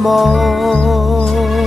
Morning.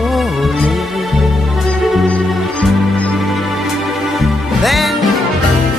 Then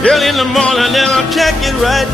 Early in the morning, then I'll check it right.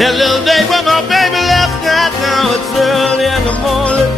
That little day when my baby left night, now it's early in the morning.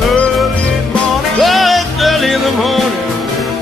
Early in the morning. Oh, it's early in the morning.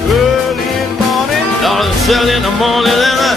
Early in the morning. Oh, it's early in the morning, and I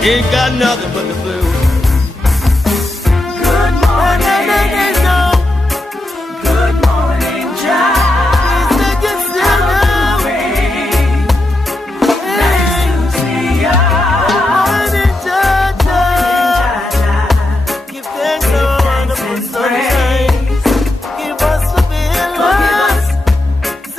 ain't got nothing but the blues.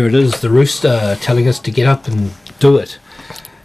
And there it is, the rooster telling us to get up and do it.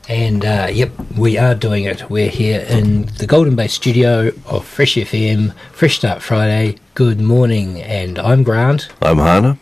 And uh, yep, we are doing it. We're here in the Golden Bay studio of Fresh FM, Fresh Start Friday. Good morning, and I'm Grant. I'm Hana.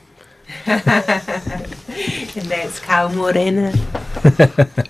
And that's Carl Morena.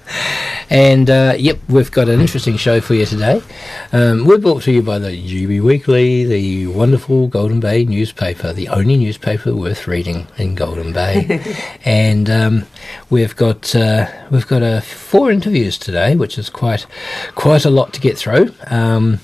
And uh, yep, we've got an interesting show for you today. Um, we're brought to you by the GB Weekly, the wonderful Golden Bay newspaper, the only newspaper worth reading in Golden Bay. and um, we've got uh, we've got uh, four interviews today, which is quite quite a lot to get through. Um,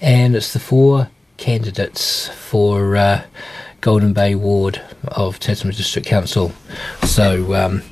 and it's the four candidates for uh, Golden Bay Ward of Tasman District Council. So um,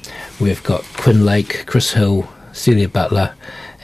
we've got Quinn Lake, Chris Hill, Celia Butler,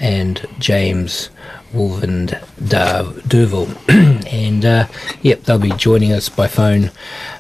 and James Wolvend Durval. and uh, yep, they'll be joining us by phone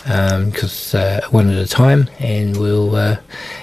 because uh, one at a time, and we'll uh,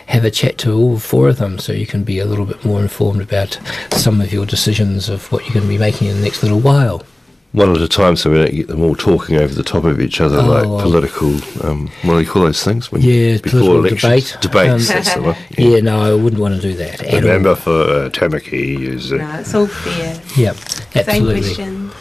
have a chat to all four of them so you can be a little bit more informed about some of your decisions of what you're going to be making in the next little while. One at a time, so we don't get them all talking over the top of each other Oh, like well. political. Um, what do you call those things? When Yeah, before political elections? debate. Debates. Um, that's the one. Yeah, no, I wouldn't want to do that. The At member all. for uh, Tamaki is. Uh, No, it's all fair. Yep, Same absolutely. question.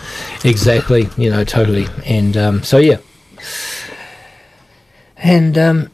Exactly, you know, totally. And um, so, yeah. And um,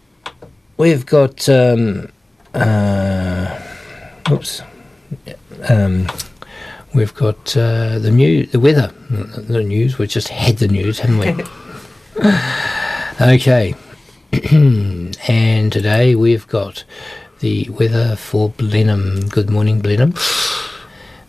we've got, um, uh, oops, um, we've got uh, the new the weather, the news. We've just had the news, haven't we? okay. and today we've got the weather for Blenheim. Good morning, Blenheim.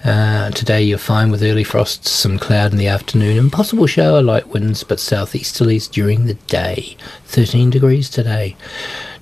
Uh, today you're fine with early frosts, some cloud in the afternoon, and possible shower, light winds, but southeasterlies during the day. 13 degrees today.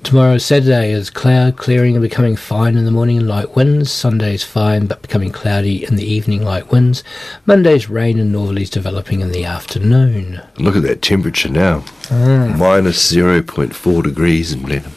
Tomorrow, Saturday, is cloud clearing and becoming fine in the morning and light winds. Sunday's fine but becoming cloudy in the evening, light winds. Monday's rain and northerlies developing in the afternoon. Look at that temperature now. Minus 0.4 degrees in Blenheim.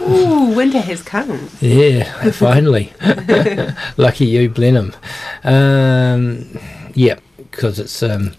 Ooh, winter has come. Yeah, finally. Lucky you, Blenheim. Um, yeah, because it's um,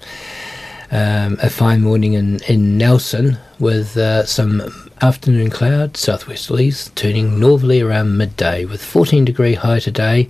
um, a fine morning in, in Nelson with uh, some afternoon cloud, southwesterlies, turning northerly around midday with 14 degree high today.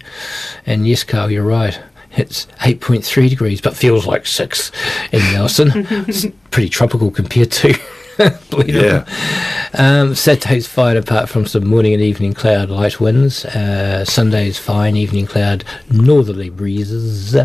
And yes, Carl, you're right. It's 8.3 degrees, but feels like 6 in Nelson. it's pretty tropical compared to Blenheim. Yeah. Um, Saturday's fine apart from some morning and evening cloud, light winds. Uh, Sunday's fine, evening cloud, northerly breezes,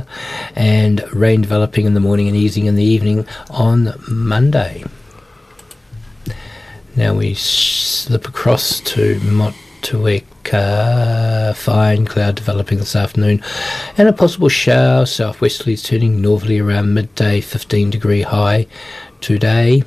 and rain developing in the morning and easing in the evening on Monday. Now we slip across to Motueka. Fine cloud developing this afternoon, and a possible shower. Southwesterlies turning northerly around midday, 15 degree high today.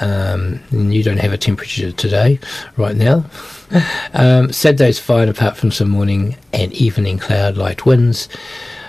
Um, you don't have a temperature today, right now. Um, Saturday's fine apart from some morning and evening cloud, light winds.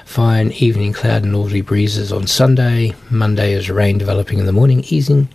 Fine evening cloud and northerly breezes on Sunday. Monday is rain developing in the morning, easing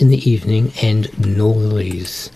in the evening, and northerlies.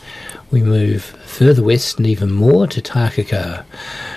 We move further west and even more to Takaka.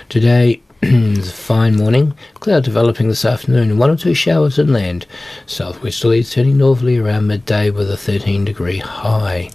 Today is a fine morning, cloud developing this afternoon, and one or two showers inland. Southwesterlies turning northerly around midday with a 13 degree high.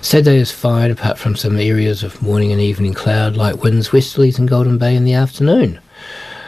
Saturday is fine apart from some areas of morning and evening cloud, light winds, westerlies in Golden Bay in the afternoon.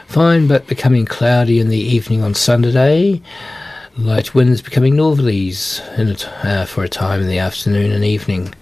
Fine but becoming cloudy in the evening on Sunday. Light winds becoming northerlies in uh, for a time in the afternoon and evening.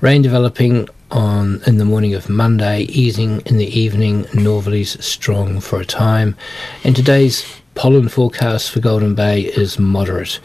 Rain developing on in the morning of Monday, easing in the evening, northerlies strong for a time. And today's pollen forecast for Golden Bay is moderate.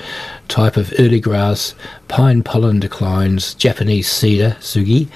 Type of early grass, pine pollen declines, Japanese cedar, sugi,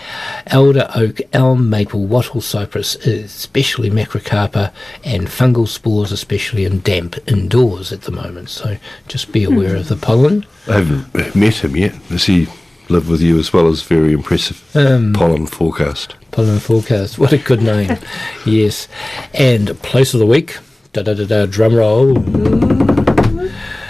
elder oak, elm, maple, wattle, cypress, especially macrocarpa, and fungal spores, especially in damp indoors at the moment. So just be aware of the pollen. I haven't met him yet. Does he live with you as well as very impressive Um, pollen forecast? Pollen forecast. What a good name. yes. And place of the week. Da da da da. Drum roll.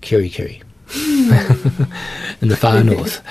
Kerikeri. Hmm. in the far north.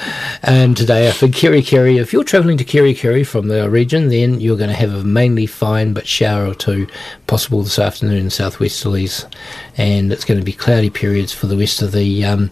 And today for Kerikeri, if you're travelling to Kerikeri from the region, then you're going to have a mainly fine but shower or two possible this afternoon in southwesterlies. And it's going to be cloudy periods for the rest of the um,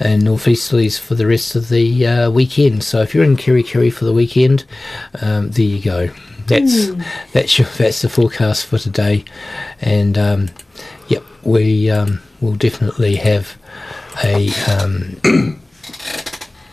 and northeasterlies for the rest of the uh, weekend. So if you're in Kerikeri for the weekend, um, there you go. That's that's your, that's the forecast for today, and um, yep, we um, will definitely have a um,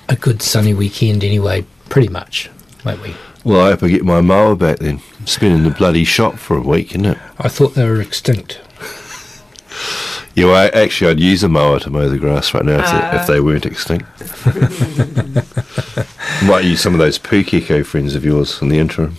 a good sunny weekend anyway. Pretty much, won't we? Well, I hope I get my mower back then. It's been in the bloody shop for a week, isn't it? I thought they were extinct. Yeah, well, I, actually, I'd use a mower to mow the grass right now if, they, if they weren't extinct. Might use some of those Pukeko friends of yours in the interim.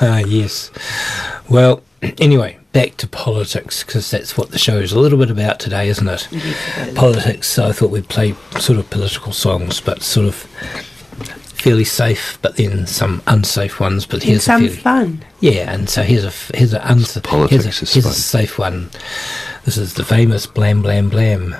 Ah, yes. Well, anyway, back to politics because that's what the show is a little bit about today, isn't it? Politics. So I thought we'd play sort of political songs, but sort of fairly safe, but then some unsafe ones. But And here's a some fairly fun. yeah, and so here's a f- here's a uns- Politics here's a, is here's a safe one. This is the famous blam blam blam,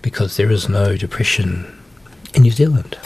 because there is no depression in New Zealand.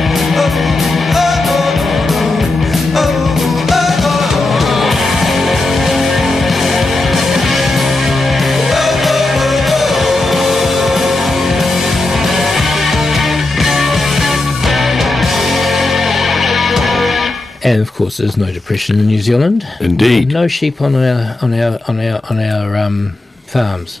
Course, there's no depression in New Zealand. Indeed. No sheep on our on our on our on our um, farms,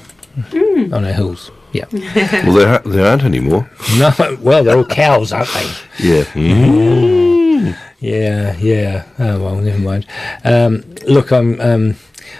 on our hills. Yeah. Well, there, are- there aren't anymore. no. Well, they're all cows, aren't they? Yeah. Mm. Yeah, yeah. Oh well, never mind. Um, look, I'm um,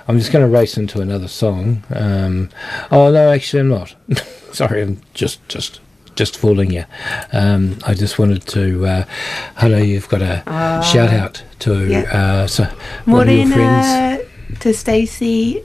I'm just going to race into another song. Um, oh no, actually, I'm not. Sorry, I'm just just just fooling you. Um, I just wanted to. Uh, hello, you've got a shout out to yeah. uh, so one of your friends. To Stacey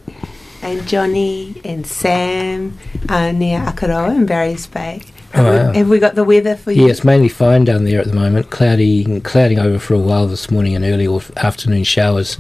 and Johnny and Sam uh, near Akaroa in Barry's Bay. Oh, Have, wow. we, have we got the weather for you? Yeah, it's mainly fine down there at the moment. Cloudy, clouding over for a while this morning and early or afternoon showers.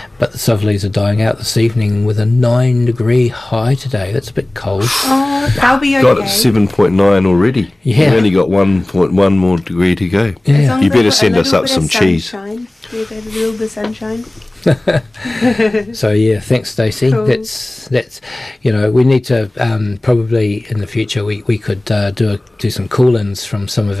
But the southerlies are dying out this evening with a nine degree high today. That's a bit cold. Oh, they'll be okay. Got it seven point nine already. Yeah. We've only got one point one more degree to go. Yeah. You as better they've got a send us little up bit some of cheese. sunshine. Yeah, they've a little bit of sunshine. So yeah, thanks, Stacey. Cool. That's that's you know we need to um, probably in the future we we could uh, do a, do some call-ins from some of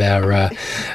our uh,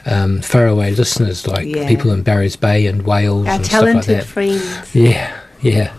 um, faraway listeners like Yeah. people in Barry's Bay and Wales Our and stuff like talented that. friends. Yeah, yeah.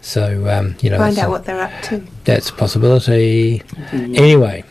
So um, you know Find out a- what they're up to. that's a possibility. Anyway,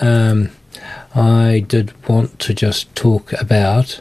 um, I did want to just talk about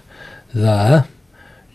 the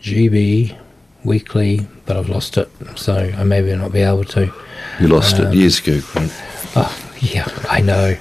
GB weekly, but I've lost it, so I maybe not be able to. You lost Um, it years ago, Grant. Oh, yeah, I know,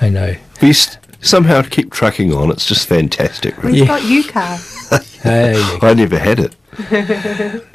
I know. We s- somehow keep tracking on. It's just fantastic. Grant. We've Yeah. got UCAR. Hey, you I never had it.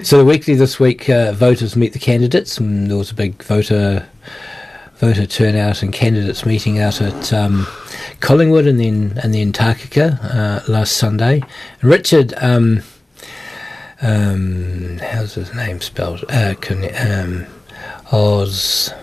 So the weekly this week, uh, voters meet the candidates, and there was a big voter voter turnout and candidates meeting out at um, Collingwood and then and then Takaka uh, last Sunday. And Richard, um, um, how's his name spelled? Uh, can, um, Oz.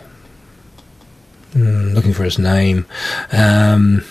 Mm, looking for his name. Um,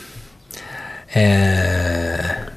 uh,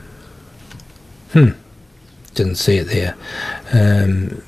hmm didn't see it there. Um,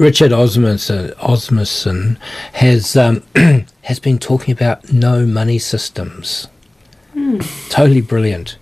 Richard Osmondson, has um, has been talking about no money systems. Totally brilliant.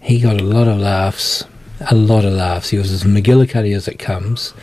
He got a lot of laughs, a lot of laughs. He was as McGillicuddy as it comes,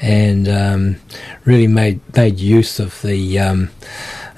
and um, really made made use of the. Um,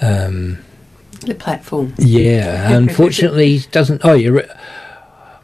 um, the platform. yeah, unfortunately, he doesn't. Oh, you're. ri-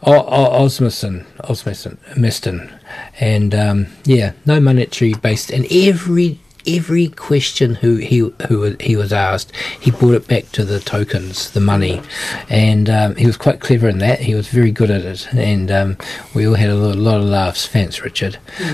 O- O- Osmondson, Osmondson, Miston, and um, yeah, no monetary based. And every every question who he who he was asked, he brought it back to the tokens, the money, and um, he was quite clever in that. He was very good at it, and um, we all had a lot, lot of laughs. Thanks, Richard.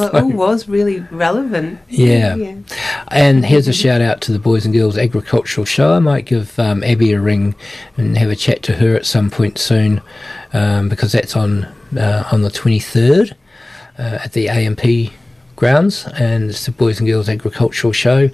Well, it all was really relevant. Yeah. yeah. And here's a shout out to the Boys and Girls Agricultural Show. I might give um, Abby a ring and have a chat to her at some point soon um, because that's on uh, on the 23rd uh, at the AMP grounds and it's the Boys and Girls Agricultural Show.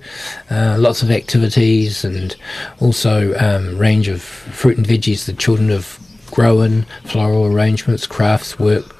Uh, lots of activities and also um, range of fruit and veggies the children have grown, floral arrangements, crafts, work,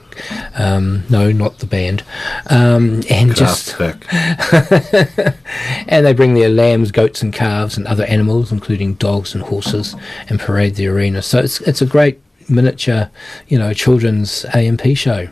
Um, no, not the band. Um, and just and they bring their lambs, goats, and calves, and other animals, including dogs and horses, and parade the arena. So it's it's a great miniature, you know, children's AMP show.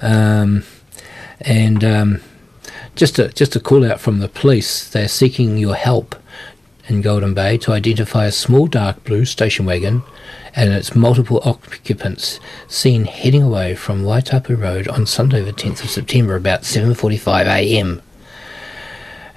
Um, and um, just a just a call out from the police. They're seeking your help in Golden Bay to identify a small dark blue station wagon and its multiple occupants seen heading away from Waitapu Road on Sunday the 10th of September about 7:45 a.m.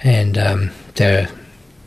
And um, they're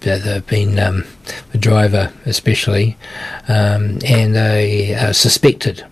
there have been um, the driver especially, um, and they are suspected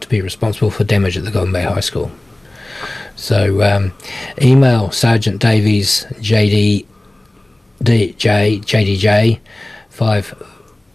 to be responsible for damage at the Golden Bay High School. So um, email Sergeant Davies JD DJ JDJ five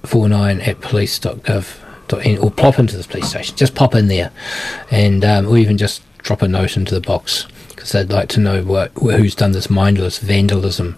four nine at police.gov.in or pop into the police station. Just pop in there, and um, or even just drop a note into the box because they'd like to know what who's done this mindless vandalism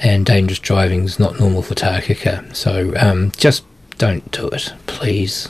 and dangerous driving is not normal for Takaka. So um, just don't do it, please.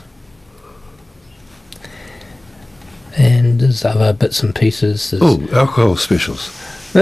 And there's other bits and pieces. There's Oh, alcohol specials.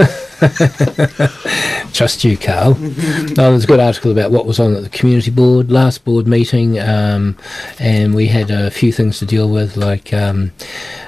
Trust you, Carl. no, there's a good article about what was on at the community board last board meeting, um, and we had a few things to deal with, like um,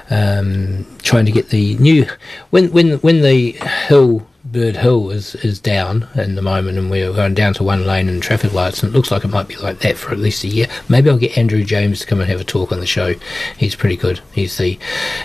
um, trying to get the new when when when the hill. Bird Hill is, is down in the moment, and we're going down to one lane and traffic lights, and it looks like it might be like that for at least a year. Maybe I'll get Andrew James to come and have a talk on the show. He's pretty good. He's the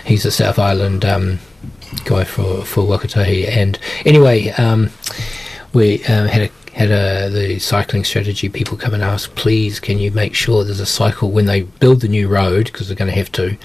he's the South Island um, guy for for Waka Kotahi. And anyway, um, we um, had a had a the cycling strategy people come and ask, please, can you make sure there's a cycle when they build the new road because they're going to have to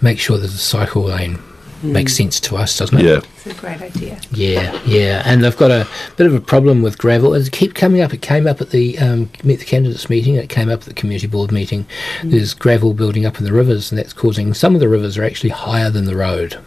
make sure there's a cycle lane. Makes sense to us, doesn't it? Yeah. It's a great idea. Yeah, yeah, and they've got a bit of a problem with gravel. It keep coming up. It came up at the um, meet the candidates meeting. It came up at the community board meeting. There's gravel building up in the rivers, and that's causing some of the rivers are actually higher than the road.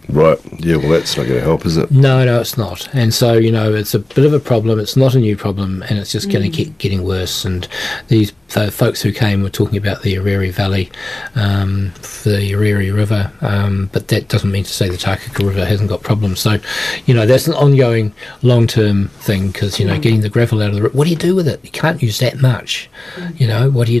Right. Yeah, well, that's not going to help, is it? No, no, it's not. And so you know, it's a bit of a problem. It's not a new problem, and it's just going to keep getting worse. And these the folks who came were talking about the Aorere Valley, um, the Aorere River, um, but that doesn't mean to say the Takaka River hasn't got problems. So, you know, that's an ongoing, long-term thing because you know, getting the gravel out of the river. What do you do with it? You can't use that much. You know, what do you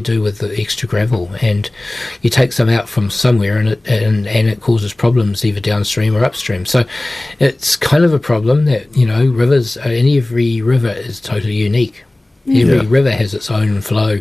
do with the extra gravel? And you take some out from somewhere, and it and, and it causes problems either downstream or upstream. So, it's kind of a problem that you know rivers. Uh, any every river is totally unique. Every Yeah. river has its own flow,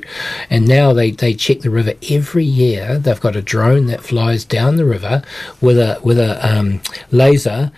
and now they, they check the river every year. They've got a drone that flies down the river with a with a um, laser,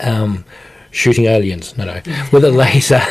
um, shooting aliens. No, no, with a laser,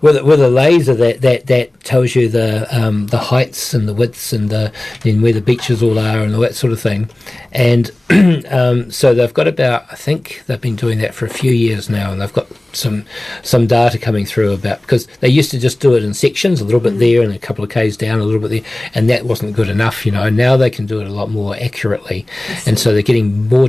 with a, with a laser that, that, that tells you the um, the heights and the widths and the and where the beaches all are and all that sort of thing. And um, so they've got about I think they've been doing that for a few years now, and they've got some some data coming through about because they used to just do it in sections, a little bit there and a couple of k's down, a little bit there, and that wasn't good enough, you know. Now they can do it a lot more accurately, and so they're getting more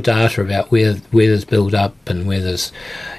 data about where where there's build up and where there's,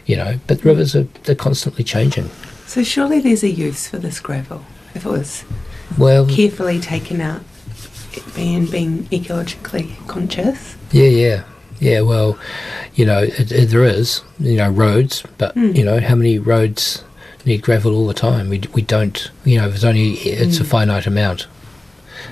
you know. But rivers are they're constantly changing. So surely there's a use for this gravel if it was Well, carefully taken out, it being being ecologically conscious. Yeah, yeah, yeah. Well, you know, it, it, there is, you know, roads, but you know, how many roads need gravel all the time? We we don't, you know, there's only it's a finite amount,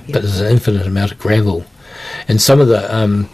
but there's an infinite amount of gravel, and some of the. Um,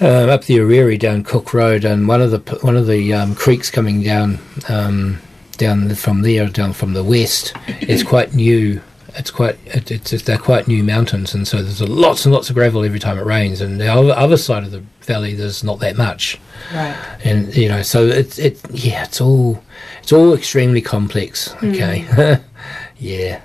uh, up the Aorere down Cook Road, and one of the one of the um, creeks coming down um, down from there, down from the west, is quite new. It's quite it, it's it's- they're quite new mountains, and so there's a lots and lots of gravel every time it rains. And the other, side of the valley, there's not that much, Right. and you know, so it's it yeah, it's all it's all extremely complex. Okay, yeah,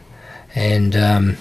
and um,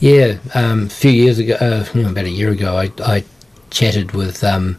yeah, um, a few years ago, uh, about a year ago, I, I chatted with um,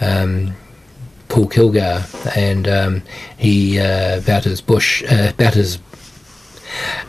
um, Paul Kilgar, and um, he uh, about his bush, uh, about his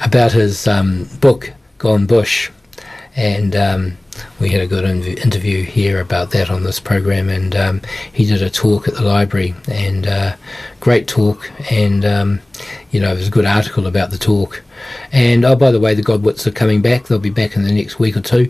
about his um, book Gone Bush, and um, we had a good in- interview here about that on this program, and um, he did a talk at the library, and uh, great talk, and um, you know, was a good article about the talk. And oh, by the way, the Godwits are coming back. They'll be back in the next week or two.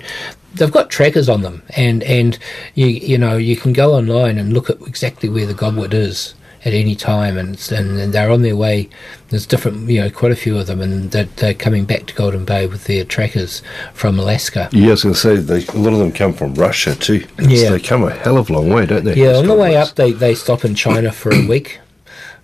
They've got trackers on them, and and you you know you can go online and look at exactly where the Godwit is at any time, and it's- and, and they're on their way. There's different, you know, quite a few of them, and they're, they're coming back to Golden Bay with their trackers from Alaska. Yeah, I was going to say they, a lot of them come from Russia too. Yeah. so they come a hell of a long way, don't they? Yeah, those on the way up, they, they stop in China for a week,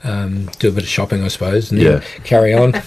um, do a bit of shopping, I suppose, and then Yeah. carry on.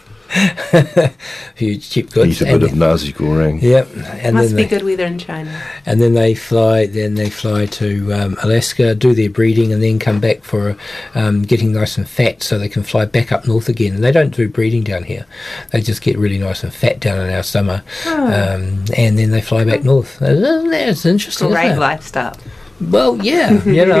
a few cheap goods. Eat a and bit of nasi goreng. Yep, and Must then be they, good weather in China. and then they fly. Then they fly to um, Alaska, do their breeding, and then come back for um, getting nice and fat, so they can fly back up north again. And they don't do breeding down here; they just get really nice and fat down in our summer, um, and then they fly back north. Isn't It's interesting. Great isn't it? lifestyle. Well, yeah, you know,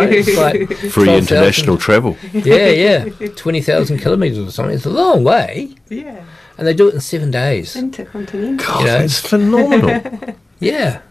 it's like Free 12,000 international travel. yeah, yeah, twenty thousand kilometres or something. It's a long way, Yeah. and they do it in seven days. Intercontinental. God, You know. that's phenomenal. Yeah,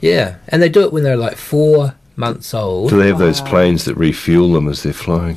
yeah, and they do it when they're like four months old. Do they have those planes that refuel them as they're flying?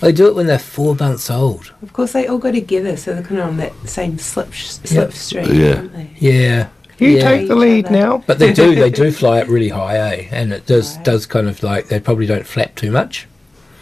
They do it when they're four months old. Of course, they all go together, so they're kind of on that same slip slipstream, Yeah. aren't they? Yeah, You yeah. take the lead now. But they do, they do fly it really high, eh? And it does does kind of like they probably don't flap too much.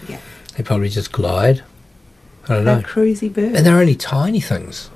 Yeah. They probably just glide. I don't They're know. cruisy birds. And they're only tiny things.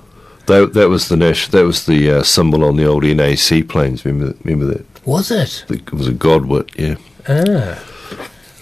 That, that was the nash, That was the uh, symbol on the old NAC planes. Remember? Remember that? Was it? It was a Godwit. Yeah, Ah,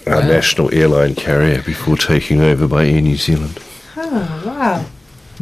our national airline carrier before taking over by Air New Zealand. oh, wow.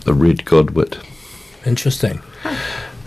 The red Godwit. interesting.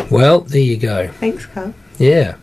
Well, there you go. Thanks, Carl. Yeah.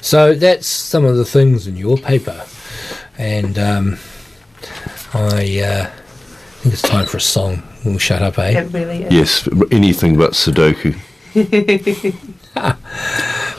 So that's some of the things in your paper, and um, I uh, think it's time for a song. We'll shut up, eh? It really is. Yes, anything but Sudoku.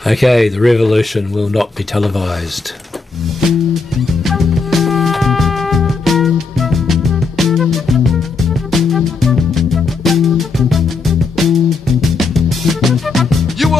Okay, the revolution will not be televised.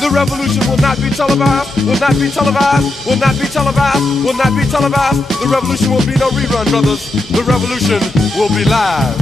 The revolution will not be televised, will not be televised, will not be televised, will not be televised. The revolution will be no rerun, brothers. The revolution will be live.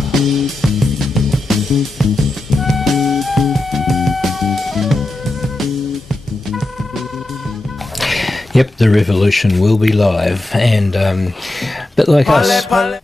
Yep, the revolution will be live, and um, a bit like us,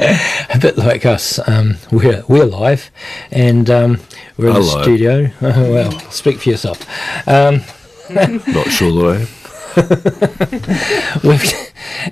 a bit like us, um, we're we're live, and um, we're in the Hello. studio. well, speak for yourself. Um, Not sure that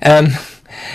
I am. Um,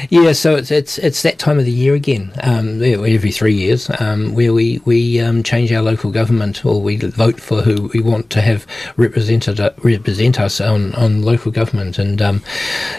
yeah, so it's it's it's that time of the year again. Um, every three years, um, where we we um, change our local government or we vote for who we want to have represented represent us on on local government, and um,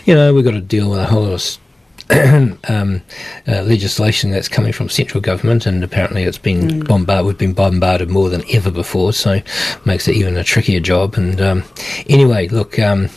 you know we've got to deal with a whole lot of. um, uh, legislation that's coming from central government, and apparently it's been bombarded. We've been bombarded more than ever before, so makes it even a trickier job. And um, anyway, look, um,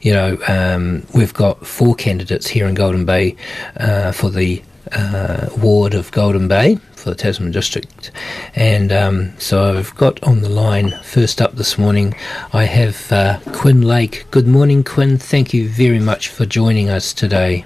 you know, um, we've got four candidates here in Golden Bay uh, for the uh, ward of Golden Bay for the Tasman district, and um, so I've got on the line first up this morning. I have uh, Quinn Lake. Good morning, Quinn. Thank you very much for joining us today.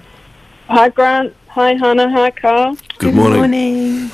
Hi, Grant. Hi, Hannah. Hi, Carl. Good morning. morning.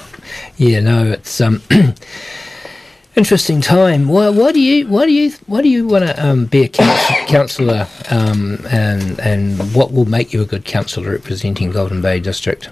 Yeah, no, it's um interesting time. Why, why do you why do you why do you want to um, be a council, councillor um, and and what will make you a good councillor representing Golden Bay District?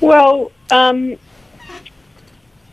Well, um,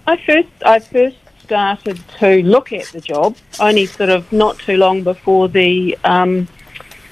I first I first started to look at the job only sort of not too long before the um,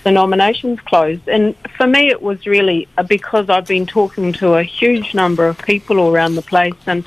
the nominations closed, and for me it was really uh, because I've been talking to a huge number of people around the place, and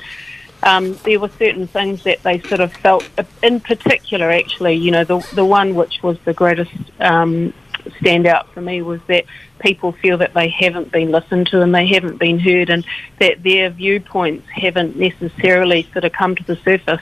um, there were certain things that they sort of felt, uh, in particular, actually, you know, the the one which was the greatest um, standout for me was that people feel that they haven't been listened to and they haven't been heard, and that their viewpoints haven't necessarily sort of come to the surface.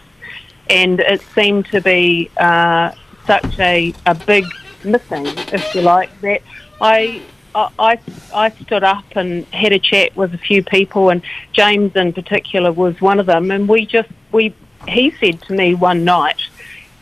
And it seemed to be uh, such a, a big missing, if you like, that I I, I stood up and had a chat with a few people, and James in particular was one of them. And we just we he said to me one night,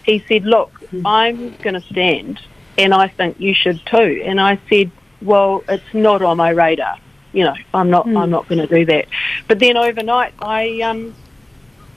he said, "Look, I'm going to stand, and I think you should too." And I said, "Well, it's not on my radar. You know, I'm not I'm not going to do that." But then overnight, I um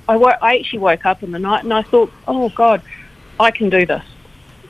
I wo- I actually woke up in the night and I thought, "Oh God, I can do this."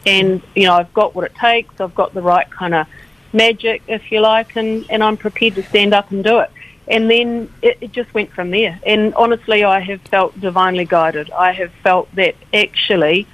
And you know I've got what it takes. I've got the right kind of magic, if you like, and and I'm prepared to stand up and do it. And then it, it just went from there. And honestly, I have felt divinely guided. I have felt that actually,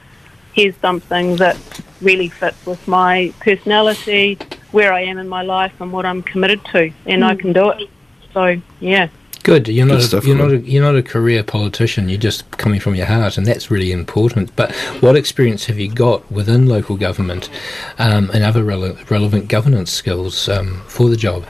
here's something that really fits with my personality, where I am in my life, and what I'm committed to, and I mm. can do it. So yeah. Good. You're Good not. stuff, a, you're not. A, you're not a career politician. You're just coming from your heart, and that's really important. But what experience have you got within local government um, and other rele- relevant governance skills um, for the job?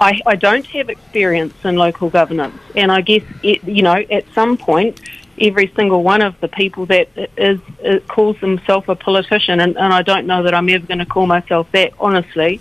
I, I don't have experience in local governance, and I guess it, you know at some point, every single one of the people that is, is calls themselves a politician, and, and I don't know that I'm ever going to call myself that. Honestly,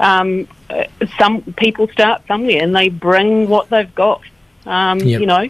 um, uh, some people start somewhere and they bring what they've got. Um, Yep. You know,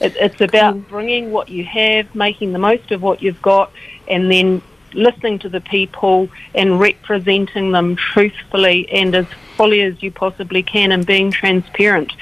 it, it's about bringing what you have, making the most of what you've got, and then listening to the people and representing them truthfully and as fully as you possibly can and being transparent.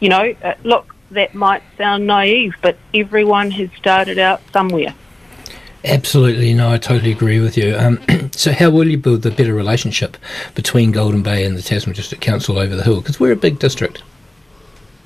You know, uh, look, that might sound naive, but everyone has started out somewhere. Absolutely, no, I totally agree with you. Um, so, how will you build the better relationship between Golden Bay and the Tasman District Council over the hill? Because we're a big district.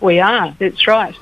We are, that's right.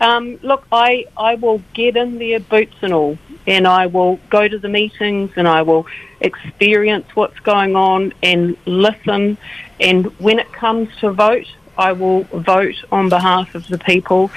Um, look, I, I will get in there, boots and all, and I will go to the meetings and I will experience what's going on and listen. And when it comes to vote, I will vote on behalf of the people.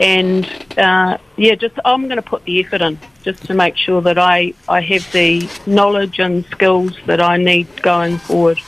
And uh, yeah, just I'm going to put the effort in just to make sure that I, I have the knowledge and skills that I need going forward.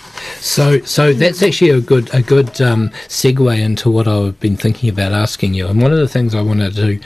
So, so that's actually a good a good um, segue into what I've been thinking about asking you. And one of the things I wanted to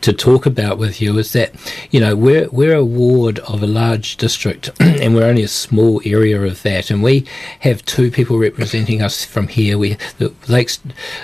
to talk about with you is that you know we're we're a ward of a large district, and we're only a small area of that, and we have two people representing us from here. We the Lakes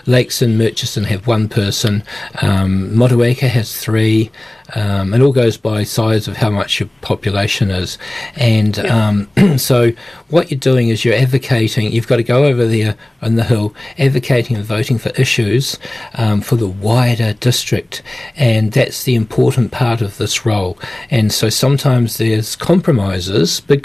Lakes and Murchison have one person. Um, Motueka has three. Um, it all goes by size of how much your population is, and um, so what you're doing is you're advocating. You've got to go over there on the hill, advocating and voting for issues um, for the wider district, and that's the important part of this role. And so sometimes there's compromises, big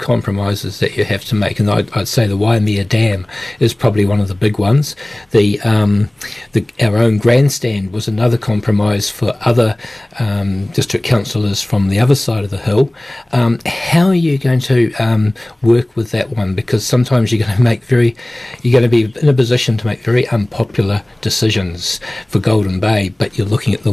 compromises that you have to make, and I'd, I'd say the Waimea Dam is probably one of the big ones. The, um, the our own grandstand was another compromise for other um, district councillors from the other side of the hill. Um, how are you going to um, work with that one? Because sometimes you're going to make very, you're going to be in a position to make very unpopular decisions for Golden Bay, but you're looking at the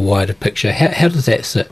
wider picture. How, how does that sit?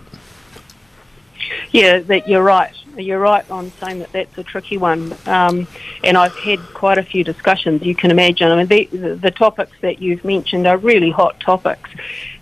Yeah, that you're right. You're right on saying that that's a tricky one. Um, and I've had quite a few discussions. You can imagine. I mean, the, the, the topics that you've mentioned are really hot topics,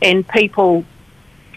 and people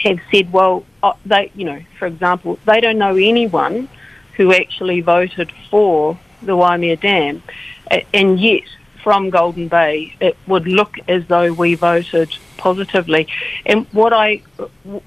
have said, well, uh, they, you know, for example, they don't know anyone who actually voted for the Waimea Dam, and yet from Golden Bay, it would look as though we voted positively. And what I,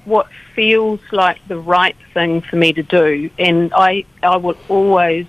what feels like the right thing for me to do, and I, I will always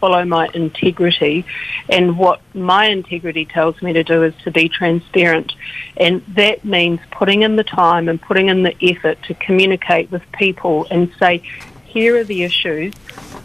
follow my integrity, and what my integrity tells me to do is to be transparent, and that means putting in the time and putting in the effort to communicate with people and say, here are the issues,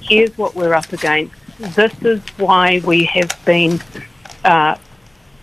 here's what we're up against, this is why we have been uh,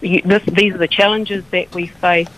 this, these are the challenges that we face.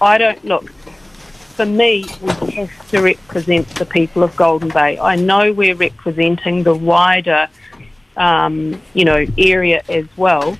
I don't look. For me, we have to represent the people of Golden Bay. I know we're representing the wider, um, you know, area as well,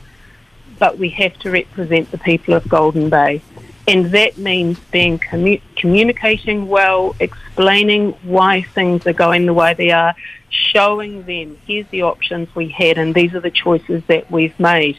but we have to represent the people of Golden Bay, and that means being commu- communicating well, explaining why things are going the way they are, showing them here's the options we had, and these are the choices that we've made.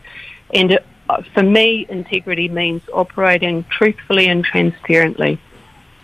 And it, uh, for me, integrity means operating truthfully and transparently.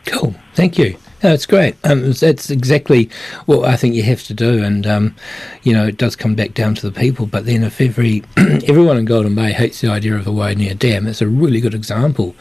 Cool. Thank you. No, it's great. Um, that's exactly what I think you have to do, and um, you know it does come back down to the people. But then, if every everyone in Golden Bay hates the idea of a Waimea Dam, it's a really good example.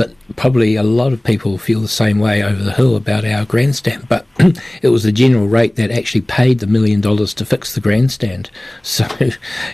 But probably a lot of people feel the same way over the hill about our grandstand. But it was the general rate that actually paid the million dollars to fix the grandstand. So,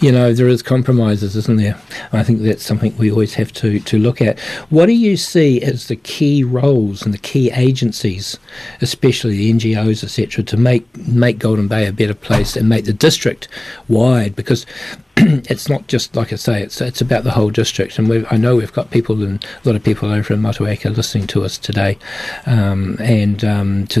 you know, there is compromises, isn't there? I think that's something we always have to, to look at. What do you see as the key roles and the key agencies, especially the NGOs, etc., to make make Golden Bay a better place and make the district wide? Because it's not just like I say; it's it's about the whole district. And I know we've got people and a lot of people over in Motueka listening to us today, um, and um, to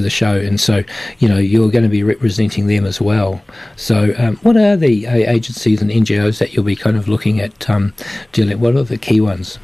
the show. And so, you know, you're going to be representing them as well. So, um, what are the uh, agencies and NGOs that you'll be kind of looking at um, dealing? What are the key ones?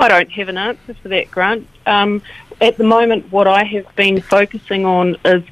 I don't have an answer for that, Grant. Um, at the moment, what I have been focusing on is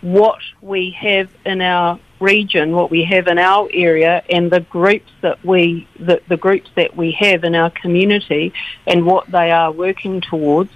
what we have in our region, what we have in our area, and the groups that we the, the groups that we have in our community, and what they are working towards.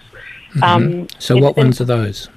Um, Mm-hmm. So, what and- ones are those?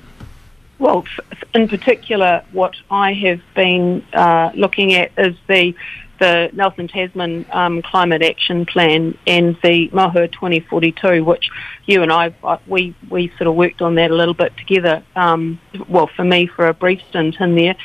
well, f- in particular, what I have been uh, looking at is the the Nelson Tasman um, Climate Action Plan and the Mahur 2042, which you and I uh, we we sort of worked on that a little bit together. Um, well, for me, for a brief stint in there,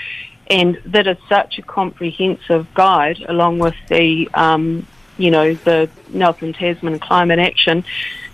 and that is such a comprehensive guide, along with the um, you know the Nelson Tasman Climate Action.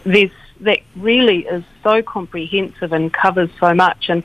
There's that really is so comprehensive and covers so much. And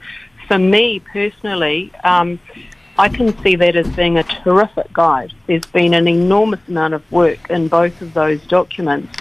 for me personally, um, I can see that as being a terrific guide. There's been an enormous amount of work in both of those documents.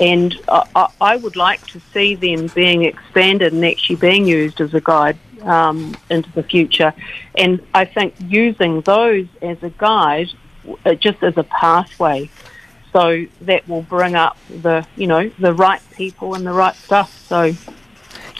And I- I would like to see them being expanded and actually being used as a guide um, into the future. And I think using those as a guide, uh, just as a pathway, so that will bring up the you know the right people and the right stuff. So yeah,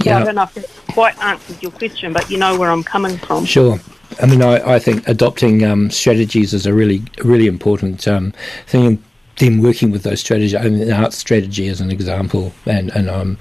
Yeah. I don't know if that quite answers your question, but you know where I'm coming from. Sure. I mean, I, I think adopting um, strategies is a really, really important um, thing. Then working with those strategies, I mean, an art strategy as an example, and and um,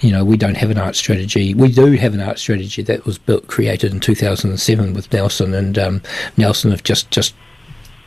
you know, we don't have an art strategy. We do have an art strategy that was built, created in 2007 with Nelson, and um, Nelson have just just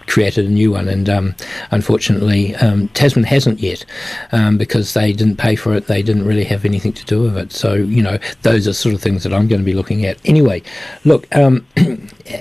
created a new one, and um, unfortunately, um, Tasman hasn't yet um, because they didn't pay for it. They didn't really have anything to do with it. So you know, those are sort of things that I'm going to be looking at. Anyway, look. Um,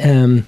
um,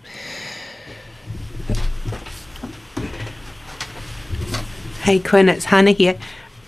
Hey Quinn, it's Hannah here.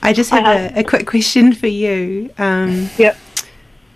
I just have a, a quick question for you. Um, Yep.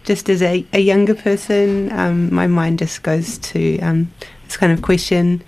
Just as a, a younger person, um, my mind just goes to um, this kind of question.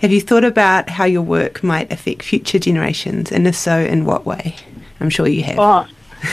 Have you thought about how your work might affect future generations, and if so, in what way? I'm sure you have. Oh,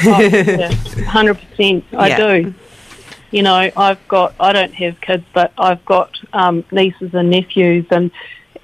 oh yeah, hundred percent. I Yeah. do. You know, I've got. I don't have kids, but I've got um, nieces and nephews, and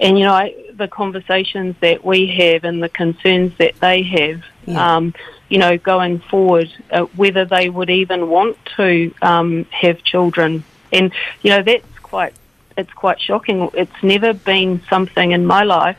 and you know, I, the conversations that we have and the concerns that they have. Yeah. Um, you know, going forward, uh, whether they would even want to um, have children, and you know, that's quite. It's quite shocking. It's never been something in my life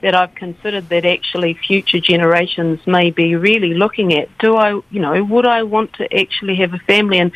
that I've considered that actually future generations may be really looking at. Do I, you know, would I want to actually have a family? And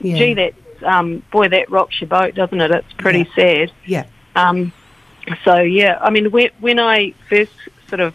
Yeah. gee, that um, boy, that rocks your boat, doesn't it? It's pretty sad. Yeah. Um, so yeah, I mean, when, when I first sort of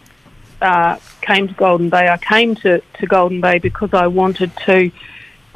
uh, came to Golden Bay, I came to, to Golden Bay because I wanted to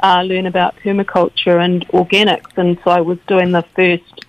uh, learn about permaculture and organics, and so I was doing the first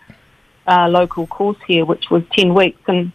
uh, local course here, which was ten weeks, and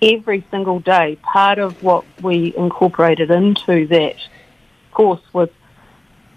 every single day, part of what we incorporated into that course was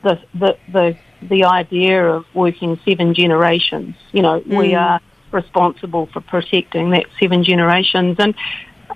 the the the, the idea of working seven generations. You know, we Mm. are responsible for protecting that seven generations, and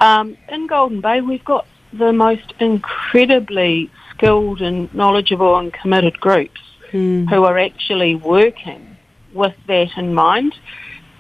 um, in Golden Bay, we've got the most incredibly skilled and knowledgeable and committed groups who are actually working with that in mind.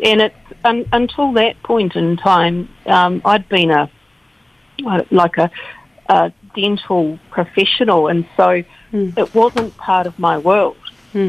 And it's un, until that point in time, um, I'd been a like a, a dental professional, and so it wasn't part of my world.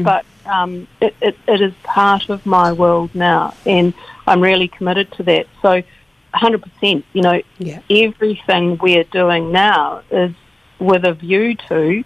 But um, it, it, it is part of my world now, and I'm really committed to that. So, 100%, you know, Yeah. everything we're doing now is with a view to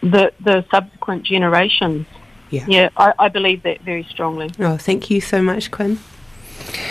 the the subsequent generations. Yeah. Yeah, I, I believe that very strongly. Oh, thank you so much, Quinn.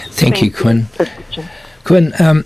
thank you, Quinn. for the question. Quinn, um,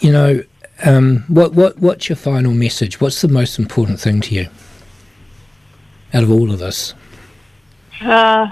you know, um, what what what's your final message? What's the most important thing to you out of all of this? Uh,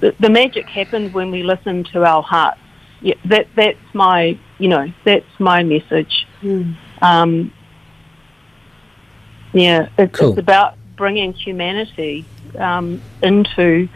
the, the magic happens when we listen to our hearts. Yeah, that that's my you know that's my message. Um, yeah, it's, Cool. it's about bringing humanity um, into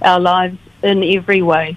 our lives in every way.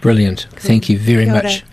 Brilliant. Thank you very much,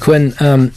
Quinn. Um,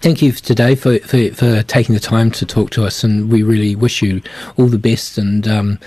thank you today for, for, for taking the time to talk to us, and we really wish you all the best and um,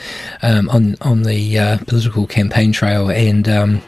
um, on on the uh, political campaign trail. And um,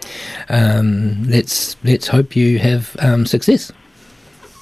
um, let's let's hope you have um, success.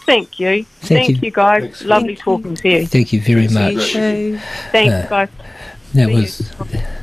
Thank you, Thank thank, you. you. guys. Lovely Thank you. talking to you. Thank you very You much. too. Thanks, Uh, guys. That was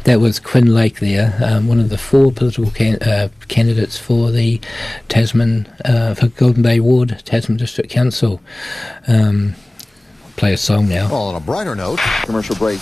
that was Quinn Lake there, um, one of the four political can, uh, candidates for the Tasman uh, for Golden Bay Ward Tasman District Council. Um, play a song now. Well, on a brighter note, commercial break.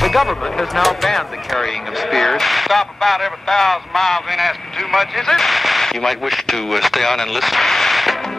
The government has now banned the carrying of spears. Stop about every thousand miles ain't asking too much, is it? You might wish to uh, stay on and listen.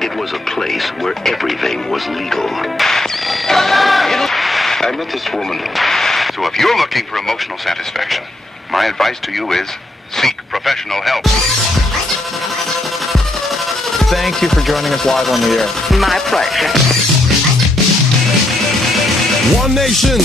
It was a place where everything was legal. I met this woman. So if you're looking for emotional satisfaction, my advice to you is seek professional help. Thank you for joining us live on the air. My pleasure. One nation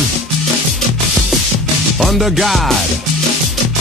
under God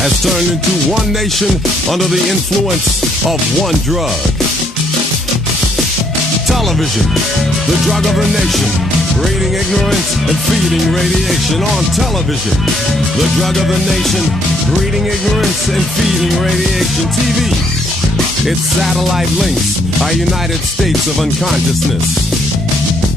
has turned into one nation under the influence of one drug. Television, the drug of the nation, breeding ignorance and feeding radiation on television. The drug of the nation, breeding ignorance and feeding radiation. TV, its satellite links, are United States of unconsciousness.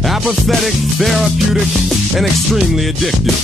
Apathetic, therapeutic, and extremely addictive.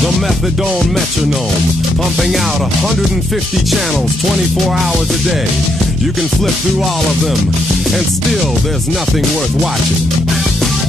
the methadone metronome, pumping out 150 channels 24 hours a day. You can flip through all of them, and still there's nothing worth watching.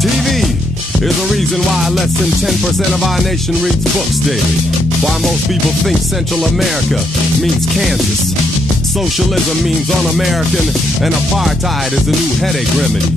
TV is the reason why less than 10% of our nation reads books daily. Why most people think Central America means Kansas. Socialism means un-American, and apartheid is the new headache remedy.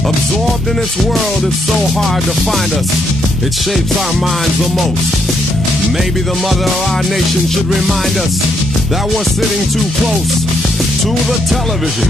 Absorbed in its world, it's so hard to find us. It shapes our minds the most. Maybe the mother of our nation should remind us that we're sitting too close to the television,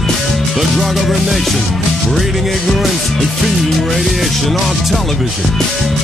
the drug of the nation, breeding ignorance and feeding radiation on television.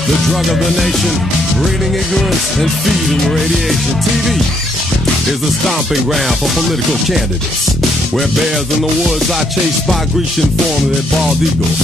The drug of the nation, breeding ignorance and feeding radiation. TV is the stomping ground for political candidates, where bears in the woods are chased by Grecian formed bald eagles.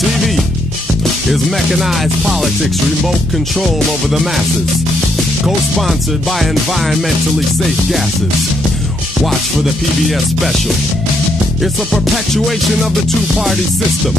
TV is mechanized politics, remote control over the masses, co-sponsored by environmentally safe gases. Watch for the PBS special. It's a perpetuation of the two-party system,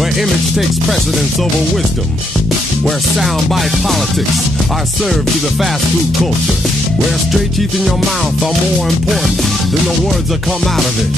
where image takes precedence over wisdom, where soundbite politics are served to the fast food culture, where straight teeth in your mouth are more important than the words that come out of it.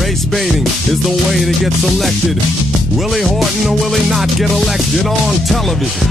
Race baiting is the way to get selected. Willie Horton or will he not get elected on television?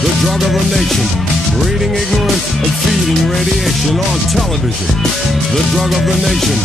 The drug of a nation, breeding ignorance and feeding radiation on television. The drug of the nation,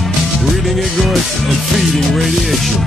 breeding ignorance and feeding radiation.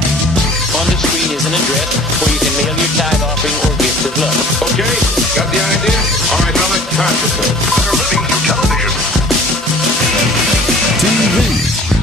On the screen is an address where you can mail your tithe offering or gift of love. Okay, got the idea? All right, now let's concentrate. We're living in television.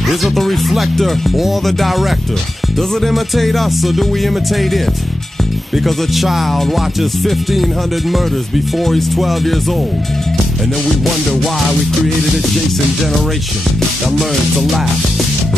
Is it the reflector or the director? Does it imitate us or do we imitate it? Because a child watches 1,500 murders before he's 12 years old. And then we wonder why we created a Jason generation that learns to laugh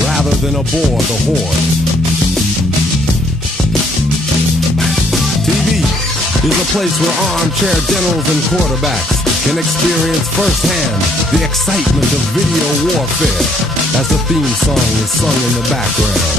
rather than abhor the horde. TV is a place where armchair generals and quarterbacks can experience firsthand the excitement of video warfare as the theme song is sung in the background.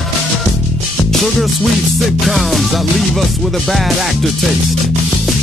Sugar sweet sitcoms that leave us with a bad actor taste,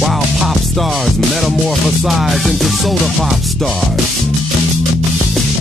while pop stars metamorphosize into soda pop stars.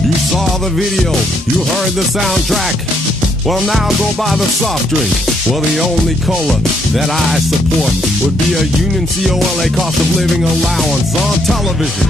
You saw the video, you heard the soundtrack. Well, now go buy the soft drink. Well, the only cola that I support would be a Union COLA cost of living allowance on television.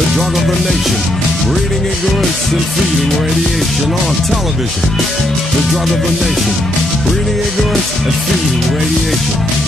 The drug of the nation, breeding ignorance and feeding radiation on television. The drug of the nation, breeding ignorance and feeding radiation.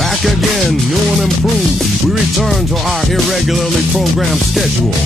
Back again, new and improved. We return to our irregularly programmed schedule,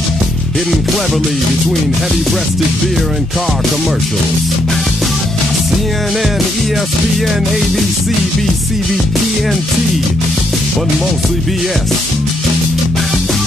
hidden cleverly between heavy-breasted beer and car commercials. CNN, ESPN, ABC, BCB, TNT, but mostly BS.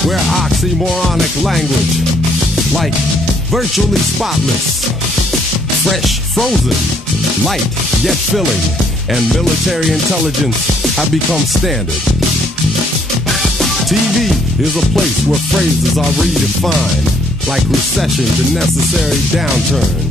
Where oxymoronic language, like virtually spotless, fresh, frozen, light yet filling, and military intelligence have become standard. TV is a place where phrases are redefined, like recession to necessary downturn,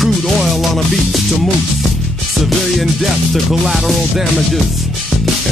crude oil on a beach to mousse, civilian death to collateral damages,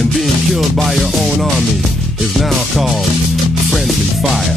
and being killed by your own army is now called friendly fire.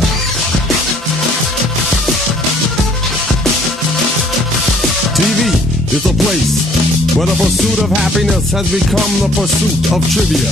TV is a place where the pursuit of happiness has become the pursuit of trivia,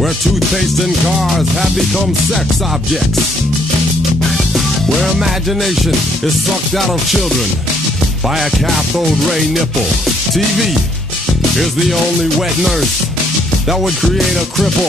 where toothpaste and cars have become sex objects, where imagination is sucked out of children by a cathode ray nipple. TV is the only wet nurse that would create a cripple.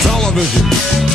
Television,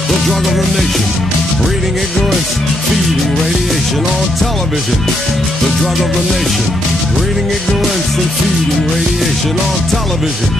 the drug of the nation, breeding ignorance, feeding radiation on television. The drug of the nation, breeding ignorance and feeding radiation on television.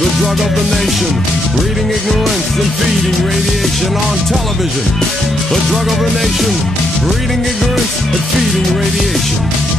The drug of the nation, breeding ignorance and feeding radiation on television. The drug of the nation, breeding ignorance and feeding radiation.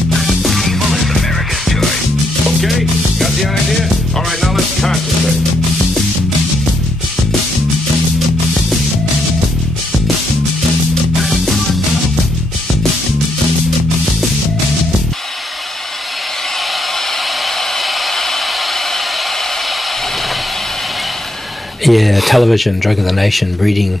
Yeah, television, drug of the nation, breeding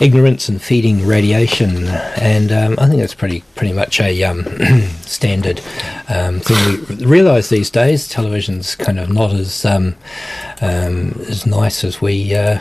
ignorance and feeding radiation, and um, I think that's pretty pretty much a um, standard um, thing. We realise these days television's kind of not as um, um, as nice as we uh,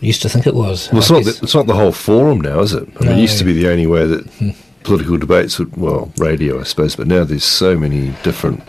used to think it was. Well, it's not, the, it's not the whole forum now, is it? I mean, it used to be the only way that political debates would, well, radio, I suppose, but now there's so many different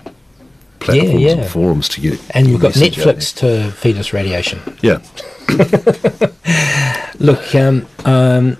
platforms yeah. and forums to get. and you've got Netflix to feed us radiation. Yeah. Look, um, um,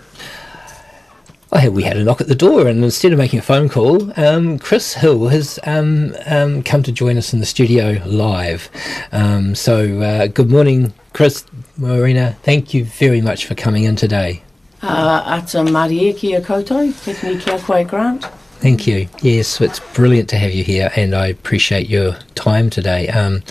I had, we had a knock at the door, and instead of making a phone call, um, Chris Hill has um, um, come to join us in the studio live. Um, so, uh, good morning, Chris, Marina. Thank you very much for coming in today. Uh, ata marie kia koutou, tētini kia Grant. Thank you. Yes, it's brilliant to have you here, and I appreciate your time today. Um,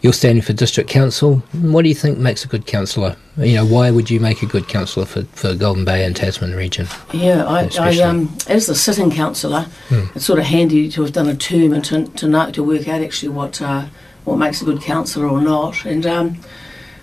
you're standing for district council. What do you think makes a good councillor? You know, why would you make a good councillor for, for Golden Bay and Tasman region? Yeah, I, I um, as the sitting councillor, Hmm. it's sort of handy to have done a term and to, to know to work out actually what uh, what makes a good councillor or not. And um,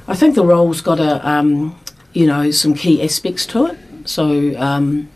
I think the role's got a um, you know some key aspects to it. So um,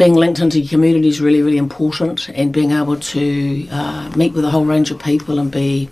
being linked into your community is really really important, and being able to uh, meet with a whole range of people and be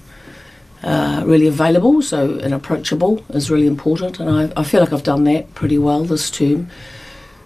uh, really available, so and approachable is really important. And I, I feel like I've done that pretty well this term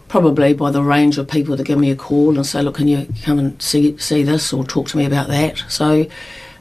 probably by the range of people that give me a call and say, "Look, can you come and see see this or talk to me about that?" So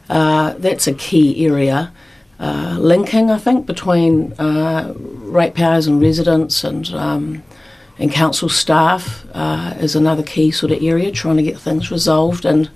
uh, that's a key area. Uh, linking, I think, between uh, ratepayers and residents and um, and council staff uh, is another key sort of area. Trying to get things resolved and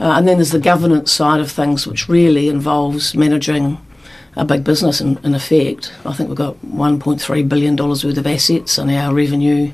uh, and then there's the governance side of things, which really involves managing a big business in, in effect. I think we've got $1.3 billion worth of assets and our revenue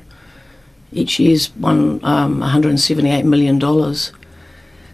each year's one, um, $178 million.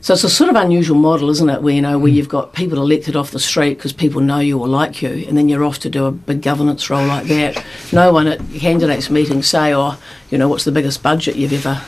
So it's a sort of unusual model, isn't it, where, you know, where you've got people elected off the street because people know you or like you, and then you're off to do a big governance role like that. No one at candidates meetings say, oh, you know, what's the biggest budget you've ever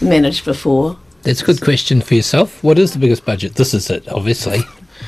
managed before? That's a good question for yourself. What is the biggest budget? This is it, obviously.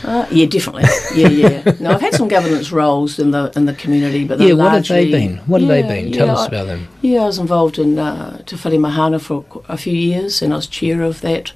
Uh, yeah, definitely. Yeah, yeah. No, I've had some governance roles in the in the community, but yeah, what have they been? What have they been? Tell yeah, us about them. Yeah, I was involved in uh, Te Whare Mahana for a few years, and I was chair of that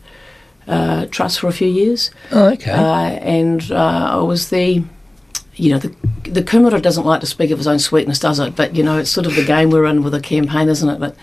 uh, trust for a few years. Oh, okay. Uh, and uh, I was the, you know, the the kumara doesn't like to speak of his own sweetness, does it? But you know, it's sort of the game we're in with a campaign, isn't it? But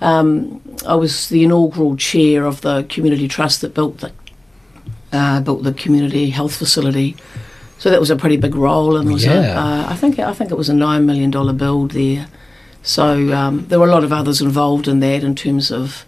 um, I was the inaugural chair of the community trust that built the uh, built the community health facility. So that was a pretty big role, and was a, uh, I think I think it was a nine million dollar build there. So um, there were a lot of others involved in that in terms of,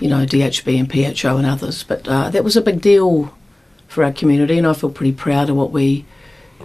you know, DHB and PHO and others. But uh, that was a big deal for our community, and I feel pretty proud of what we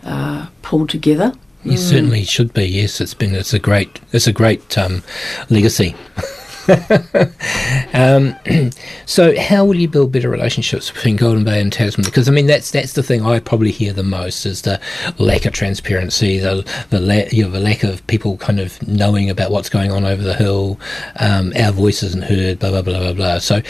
uh, pulled together. You certainly should be. Yes, it's been. It's a great. It's a great um, legacy. um, so, how will you build better relationships between Golden Bay and Tasman? Because I mean, that's that's the thing I probably hear the most is the lack of transparency, the the, la- you know, the lack of people kind of knowing about what's going on over the hill. Um, our voice isn't heard. Blah blah blah blah blah. So,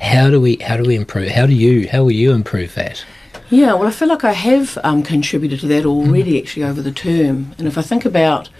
how do we how do we improve? How do you how will you improve that? Yeah, well, I feel like I have um, contributed to that already actually over the term. And if I think about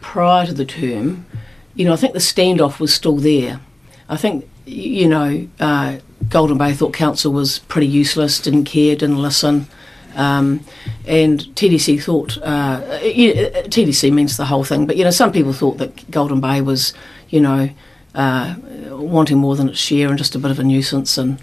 prior to the term, you know, I think the standoff was still there. I think, you know, uh, Golden Bay thought council was pretty useless, didn't care, didn't listen. Um, and TDC thought, uh, TDC means the whole thing, but, you know, some people thought that Golden Bay was, you know, uh, wanting more than its share and just a bit of a nuisance. And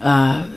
uh,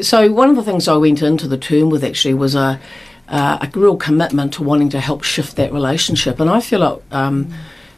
so one of the things I went into the term with actually was a, a real commitment to wanting to help shift that relationship. And I feel like um,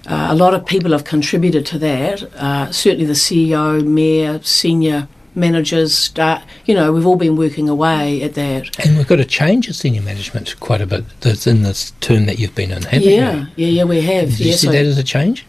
uh, a lot of people have contributed to that. Uh, certainly the CEO, mayor, senior managers, start, you know, we've all been working away at that. And we've got to change of senior management quite a bit. That's in this term that you've been in, haven't yeah, you? yeah, yeah, we have. Yeah, you see so- that as a change?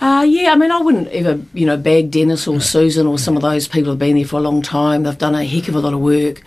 Uh, yeah, I mean, I wouldn't ever, you know, bag Dennis or Susan or some of those people have been there for a long time. They've done a heck of a lot of work.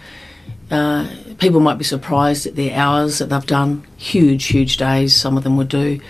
Uh, people might be surprised at their hours that they've done. Huge, huge days, some of them would do.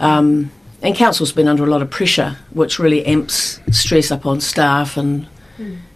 Um, and council's been under a lot of pressure, which really amps stress up on staff and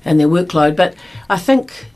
and their workload. But I think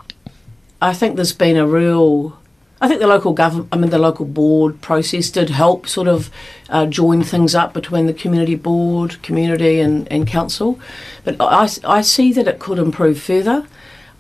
I think there's been a real I think the local government, I mean, the local board process did help sort of uh, join things up between the community board, community, and, and council. But I, I see that it could improve further.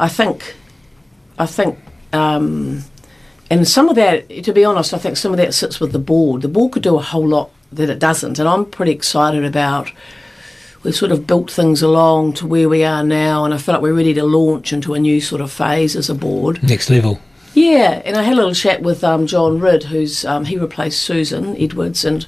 I think, I think, um, and some of that, to be honest, I think some of that sits with the board. The board could do a whole lot that it doesn't, and I'm pretty excited about. We've sort of built things along to where we are now, and I feel like we're ready to launch into a new sort of phase as a board. Next level. Yeah, and I had a little chat with um, John Ridd, who's um, he replaced Susan Edwards, and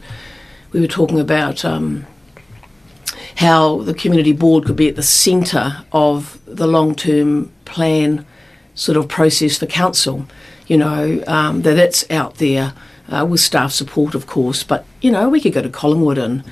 we were talking about um, how the community board could be at the centre of the long-term plan sort of process for council. You know um, that it's out there uh, with staff support, of course, but you know we could go to Collingwood and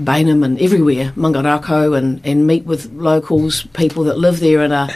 Bainham and everywhere, Mangarakau, and, and meet with locals, people that live there in a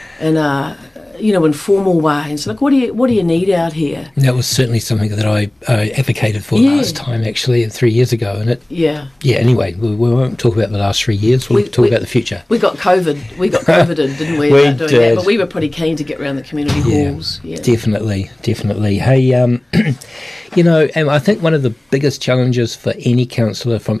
in a you know informal way. And so, like, what do you what do you need out here? That was certainly something that I uh, advocated for Yeah. last time, actually, three years ago. And it, Yeah. yeah. Anyway, we, we won't talk about the last three years. We'll We- talk we- about the future. We got COVID. We got COVIDed, didn't we? We did. That? But we were pretty keen to get around the community Yeah, halls. Yeah. Definitely, definitely. Hey, um, you know, and I think one of the biggest challenges for any councillor from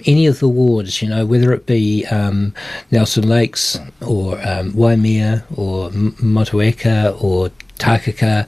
any of the wards, you know, whether it be um, Nelson Lakes or um, Waimea or Motueka or Takaka,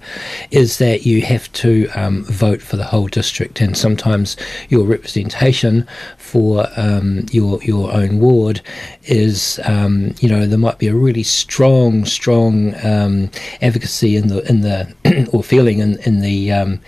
is that you have to um, vote for the whole district, and sometimes your representation for um, your your own ward is, um, you know, there might be a really strong, strong um, advocacy in the in the or feeling in in the um,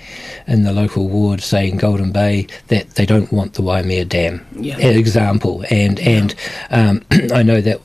in the local ward, say in Golden Bay, that they don't want the Waimea Dam, Yeah. example, and and um, I know that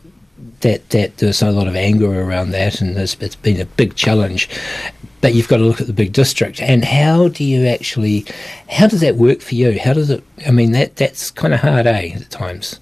that that there's a lot of anger around that, and there's, it's been a big challenge. But you've got to look at the big district, and how do you actually, how does that work for you? How does it? I mean, that that's kind of hard, eh? At times.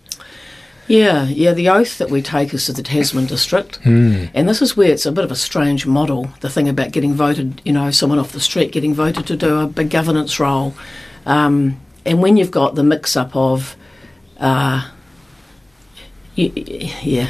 Yeah, yeah. The oath that we take is to the Tasman district, Hmm. and this is where it's a bit of a strange model. The thing about getting voted, you know, someone off the street getting voted to do a big governance role, um, and when you've got the mix-up of, uh, y- y- yeah,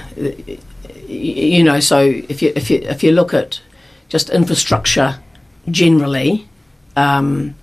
you know, so if you if you if you look at just infrastructure generally. Um,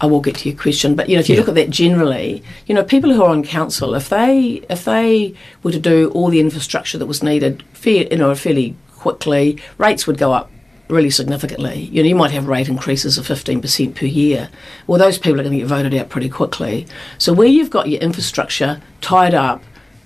I will get to your question, but you know, if you look at that generally, you know, people who are on council, if they if they were to do all the infrastructure that was needed, fair, you know, fairly quickly, rates would go up really significantly. You know, you might have rate increases of fifteen percent per year. Well, those people are going to get voted out pretty quickly. So where you've got your infrastructure tied up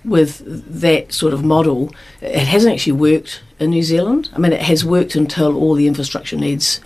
with that sort of model, it hasn't actually worked in New Zealand. I mean, it has worked until all the infrastructure needs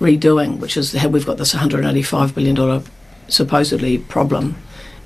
redoing, which is how we've got this $185 billion supposedly problem.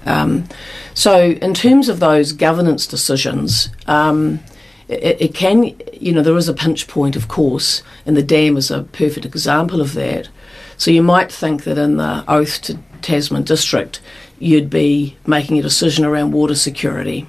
Um, so, in terms of those governance decisions, um, it, it can, you know, there is a pinch point, of course, and the dam is a perfect example of that. So, you might think that in the oath to Tasman District, you'd be making a decision around water security.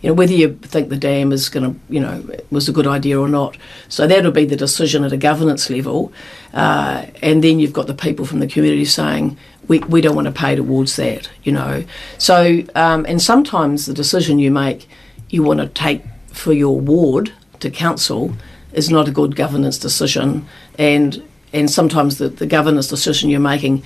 You know, whether you think the dam is going to, you know, was a good idea or not. So that would be the decision at a governance level. Uh, and then you've got the people from the community saying, we, we don't want to pay towards that, you know. So, um, and sometimes the decision you make, you want to take for your ward to council is not a good governance decision. And and sometimes the, the governance decision you're making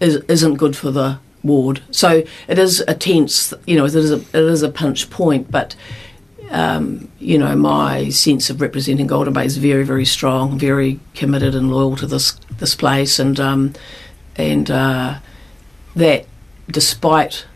is, isn't good for the ward. So it is a tense, you know, it is a, it is a pinch point, but um, you know, my sense of representing Golden Bay is very, very strong, very committed and loyal to this this place, and um, and uh, that despite,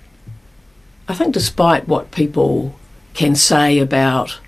I think, despite what people can say about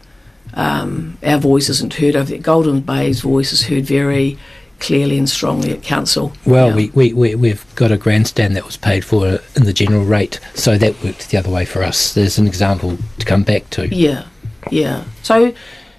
um, our voice isn't heard, I think Golden Bay's voice is heard very clearly and strongly at council. Well, we, we, we, we've got a grandstand that was paid for in the general rate, so that worked the other way for us. There's an example to come back to. Yeah, yeah. So,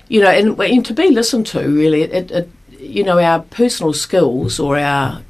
you know, and, and to be listened to, really, it, it, you know, our personal skills or our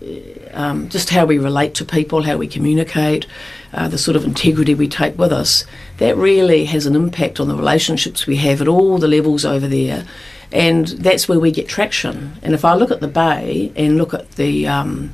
um, just how we relate to people, how we communicate, uh, the sort of integrity we take with us, that really has an impact on the relationships we have at all the levels over there. And that's where we get traction. And if I look at the Bay and look at the, um,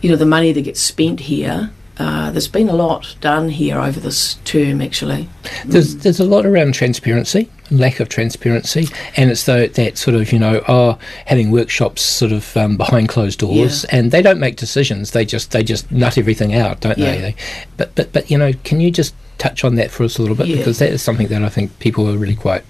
you know, the money that gets spent here, uh, there's been a lot done here over this term, actually. There's there's a lot around transparency, lack of transparency, and it's though that sort of you know oh having workshops sort of um, behind closed doors, and they don't make decisions. They just they just nut everything out, don't Yeah. they? they? But but but you know, can you just touch on that for us a little bit Yeah. because that is something that I think people are really quite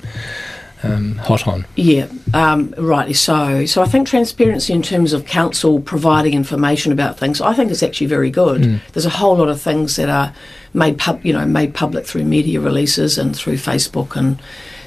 um, hot on. Yeah, um, rightly so. So I think transparency in terms of council providing information about things, I think is actually very good. Mm. There's a whole lot of things that are made pub, you know, made public through media releases and through Facebook, and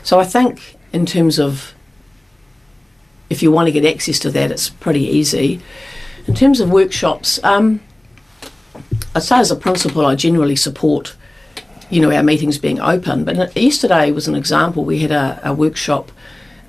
so I think in terms of if you want to get access to that, it's pretty easy. In terms of workshops, um, I'd say as a principle, I generally support you know, our meetings being open. But yesterday was an example. We had a, a workshop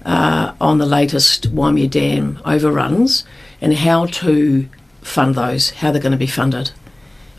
uh, on the latest Waimea Dam overruns and how to fund those, how they're going to be funded,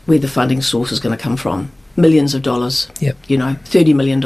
where the funding source is going to come from. Millions of dollars, Yep. you know, $30 million.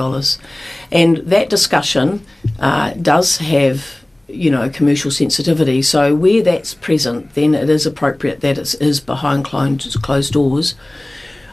And that discussion uh, does have, you know, commercial sensitivity. So where that's present, then it is appropriate that it is behind closed, closed doors.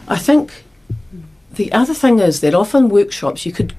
I think the other thing is that often workshops you could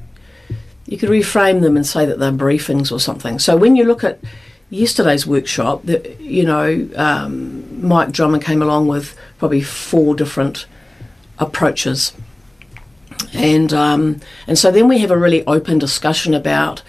you could reframe them and say that they're briefings or something. So when you look at yesterday's workshop, the, you know, um, Mike Drummond came along with probably four different approaches, and um, and so then we have a really open discussion about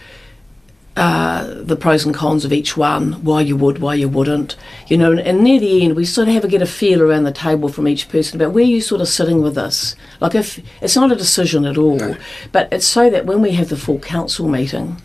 uh, the pros and cons of each one, why you would, why you wouldn't, you know, and, and near the end we sort of have a get a feel around the table from each person about where you sort of sitting with this. Like if it's not a decision at all, but it's so that when we have the full council meeting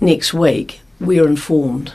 next week, we're informed.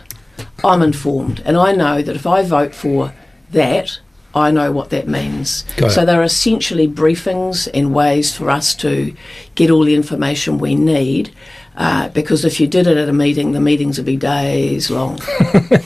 I'm informed, and I know that if I vote for that, I know what that means. Got so there are essentially briefings and ways for us to get all the information we need. Uh, because if you did it at a meeting, the meetings would be days long.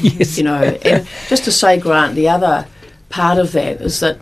You know, and just to say, Grant, the other part of that is that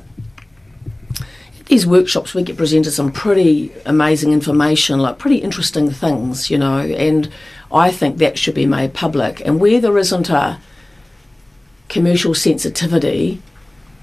these workshops we get presented some pretty amazing information, like pretty interesting things, you know, and I think that should be made public. And where there isn't a commercial sensitivity,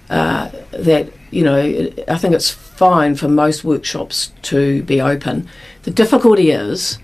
uh, that you know, I think it's fine for most workshops to be open. The difficulty is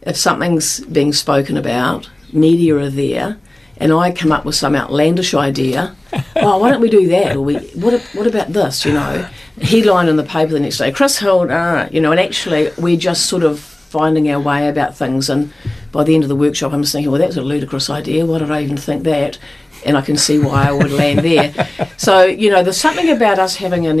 if something's being spoken about, media are there, and I come up with some outlandish idea, oh, why don't we do that? Or we, what, what about this? You know, headline in the paper the next day, Chris Hill, uh, you know, and actually we're just sort of finding our way about things. And by the end of the workshop, I'm just thinking, well, that's a ludicrous idea. Why did I even think that? And I can see why I would land there. So, you know, there's something about us having an,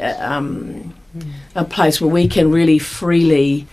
uh, um, a place where we can really freely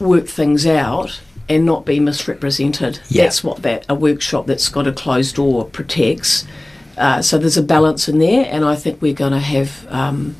work things out and not be misrepresented. Yeah. That's what that a workshop that's got a closed door protects. Uh, so there's a balance in there, and I think we're going to have um,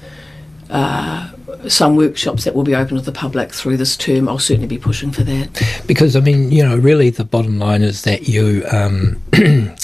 uh, some workshops that will be open to the public through this term. I'll certainly be pushing for that. Because I mean, you know, really the bottom line is that you um,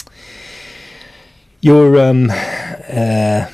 you're um, uh,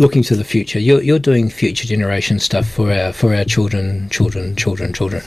looking to the future. You're you're doing future generation stuff for our for our children, children, children, children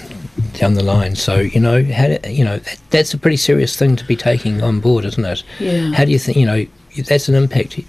down the line. So you know, how do- you know that, that's a pretty serious thing to be taking on board, isn't it? Yeah. How do you think? You know, that's an impact.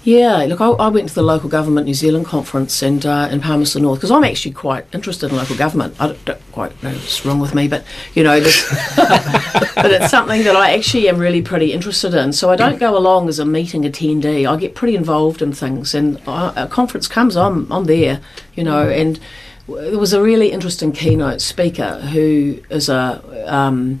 Yeah, look, I, I went to the local government New Zealand conference and uh, in Palmerston North because I'm actually quite interested in local government. I don't, don't quite know what's wrong with me, but you know, this, but it's something that I actually am really pretty interested in. So I don't go along as a meeting attendee. I get pretty involved in things, and uh, a conference comes, I'm I'm there, you know. And w- there was a really interesting keynote speaker who is a um,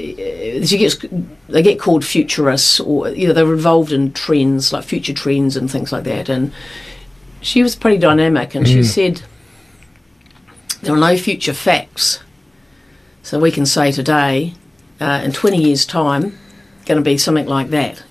she gets they get called futurists or you know they're involved in trends like future trends and things like that and she was pretty dynamic and she Mm. said there are no future facts so we can say today uh, in 20 years time going to be something like that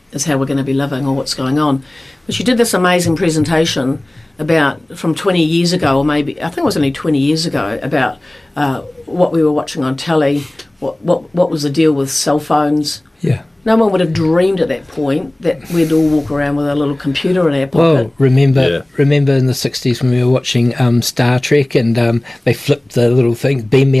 is how we're going to be living or what's going on but she did this amazing presentation about from 20 years ago or maybe I think it was only 20 years ago about uh, what we were watching on telly what, what what was the deal with cell phones Yeah. no one would have dreamed at that point that we'd all walk around with a little computer in our pocket Well, remember, remember in the '60s when we were watching um, Star Trek and um, they flipped the little thing, "Beam me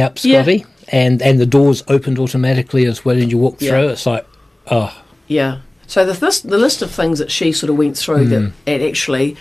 up, Yeah. Scotty," and and the doors opened automatically as well, and you walk Yeah. through. It's like, oh, Yeah, So the, this, the list of things that she sort of went through Mm. that and actually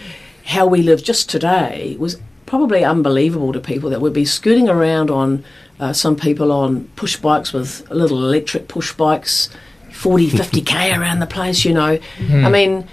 how we live just today was probably unbelievable to people that would be scooting around on uh, some people on push bikes with little electric push bikes 40 50k around the place you know Mm. i mean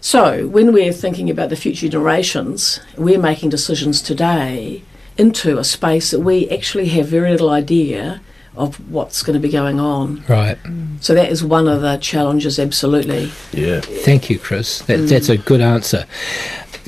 so when we're thinking about the future generations we're making decisions today into a space that we actually have very little idea of what's going to be going on Right. so that is one of the challenges absolutely Yeah. Thank you, Chris. That, Mm. That's a good answer.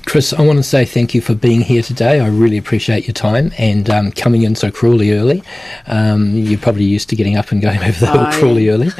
Chris, I want to say thank you for being here today. I really appreciate your time and um, coming in so cruelly early. Um, you're probably used to getting up and going over the hill cruelly early.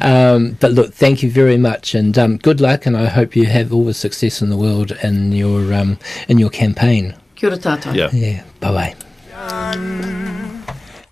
Um, but look, thank you very much and um, good luck. And I hope you have all the success in the world in your um, in your campaign. Kia ora tātou. Yeah. Bye bye.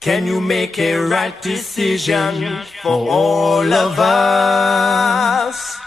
Can you make a right decision for all of us?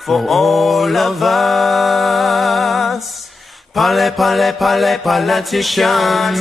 For all of us. Pale, pale, pale, politician.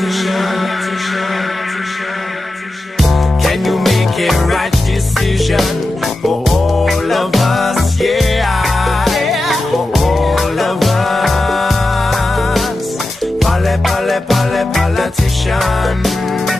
Can you make a right decision for all of us? Yeah. For all of us. Pale, pale, pale, politician.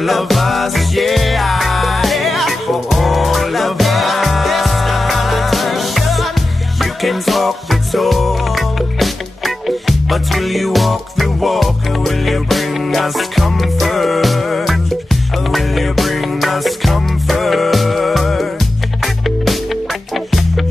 All of us? Yeah, for all of us. You can talk the talk, but will you walk the walk will you bring us comfort? Will you bring us comfort?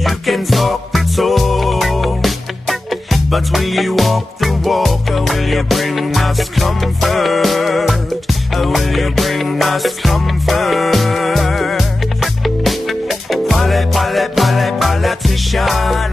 You can talk the talk. But will you walk the walk will you bring us comfort? Will you bring us comfort? Pale, pale, pale, politician.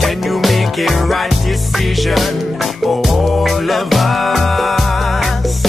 Can you make a right decision for all of us?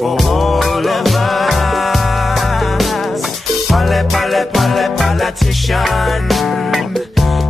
For all of us. Pale, pale, pale, politician.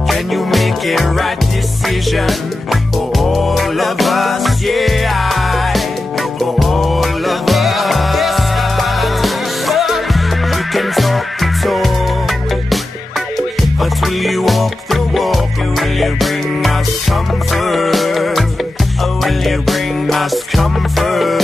Can you make a right decision for all of us? Yeah, but will you walk the walk? Or will you bring us comfort? Or will you bring us comfort?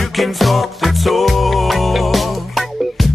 You can talk the talk.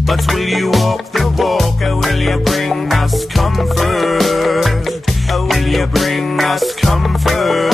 But will you walk the walk or will you bring us comfort? Or will you bring us comfort?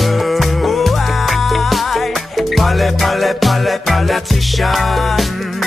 Oh, I, pale, pale, pale, politician.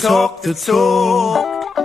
Talk the talk,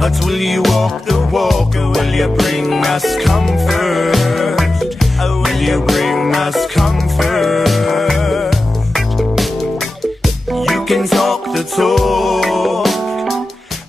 but will you walk the walk will you bring us comfort? Or will you bring us comfort? You can talk the talk,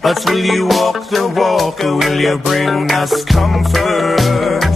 but will you walk the walk will you bring us comfort?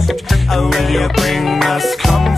Or will you bring us comfort?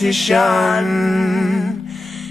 Politician.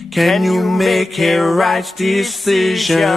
Can you make a right decision?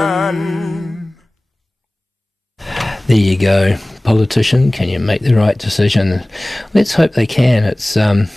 There you go, politician. Can you make the right decision? Let's hope they can. It's um,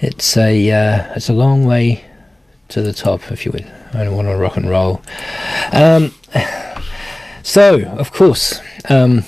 it's a uh, it's a long way to the top, if you would. I don't want to rock and roll. Um, so, of course, um,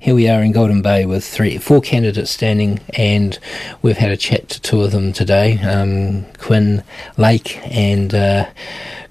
here we are in Golden Bay with three, four candidates standing, and we've had a chat to two of them today, um, Quinn Lake and uh,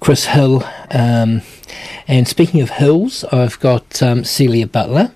Chris Hill. Um, and speaking of hills, I've got um, Celia Butler,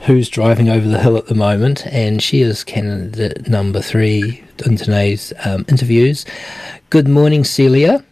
who's driving over the hill at the moment, and she is candidate number three in today's um, interviews. Good morning, Celia.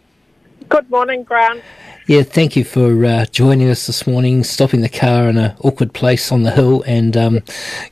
Good morning, Grant. Yeah, thank you for uh, joining us this morning, stopping the car in an awkward place on the hill, and um,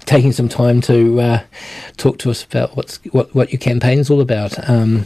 taking some time to uh, talk to us about what's what, what your campaign is all about. Um,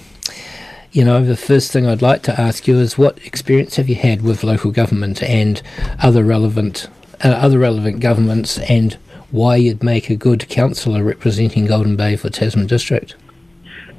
you know, the first thing I'd like to ask you is what experience have you had with local government and other relevant uh, other relevant governments, and why you'd make a good councillor representing Golden Bay for Tasman District?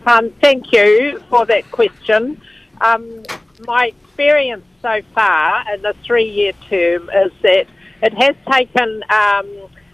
Um, thank you for that question. Um, my experience so far in the three-year term is that it has taken um,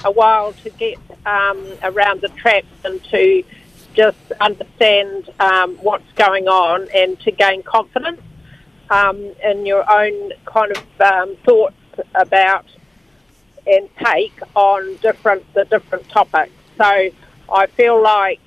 a while to get um, around the traps and to just understand um, what's going on and to gain confidence um, in your own kind of um, thoughts about and take on different the different topics. So I feel like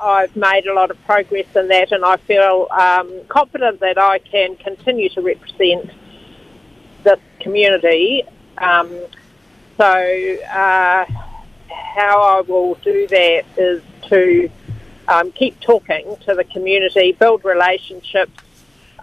I've made a lot of progress in that, and I feel um, confident that I can continue to represent this community. Um, so uh, how I will do that is to um, keep talking to the community, build relationships,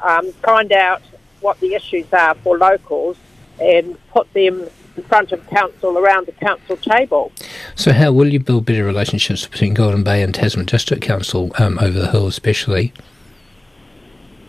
um, find out what the issues are for locals, and put them in front of council around the council table. So, how will you build better relationships between Golden Bay and Tasman District Council um, over the hill, especially?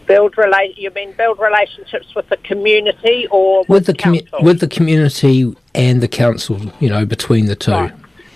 Build rela- You mean build relationships with the community or With the council? commu- with the community and the council, you know, between the two. Right.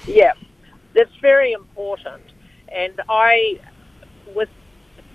Yeah, that's very important. And I, with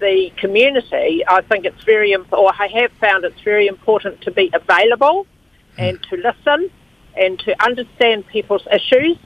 the community, I think it's very important, or I have found it's very important to be available and to listen and to understand people's issues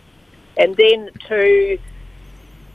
and then to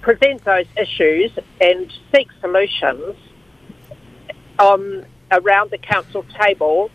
present those issues and seek solutions um, around the council table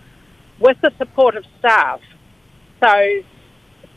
with the support of staff. So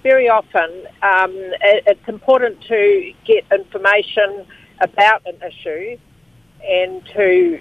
very often um, it, it's important to get information about an issue and to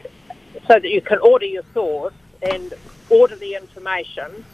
so that you can order your source and order the information,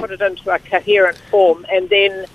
put it into a coherent form, and then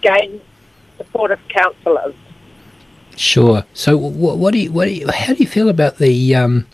gain support of councillors. Sure. So, what, what do you, what do you, how do you feel about the um,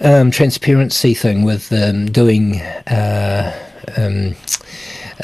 um, transparency thing with um, doing uh, um,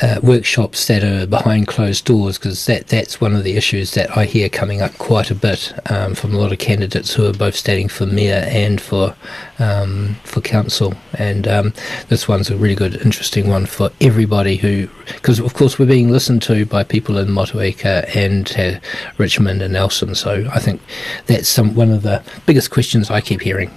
uh, workshops that are behind closed doors? Because that that's one of the issues that I hear coming up quite a bit um, from a lot of candidates who are both standing for mayor and for um, for council. And um, this one's a really good, interesting one for everybody who, because of course we're being listened to by people in Motueka and uh, Richmond and Nelson. So I think that's some one of the biggest questions I keep hearing.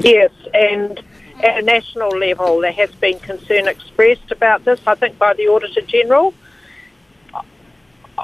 Yes, and at a national level, there has been concern expressed about this, I think, by the Auditor General.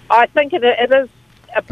I think it, it is a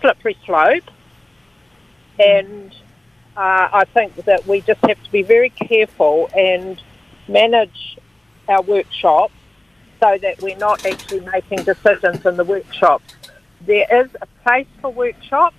slippery slope, and uh, I think that we just have to be very careful and manage our workshops so that we're not actually making decisions in the workshops. There is a place for workshops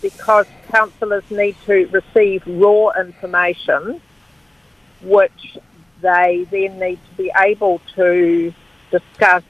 because councillors need to receive raw information, which they then need to be able to discuss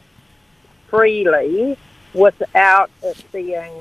freely without it being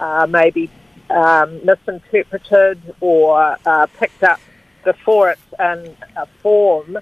uh, maybe um, misinterpreted or uh, picked up before it's in a form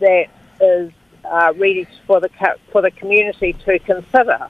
that is uh, ready for the for the community to consider.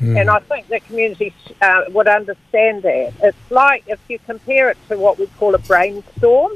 And I think the community uh, would understand that. It's like if you compare it to what we call a brainstorm,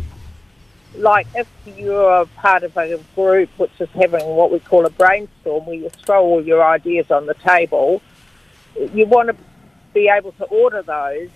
like if you're part of a group which is having what we call a brainstorm, where you throw all your ideas on the table, you want to be able to order those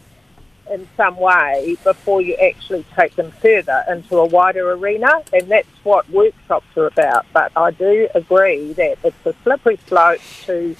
in some way before you actually take them further into a wider arena, and that's what workshops are about. But I do agree that it's a slippery slope to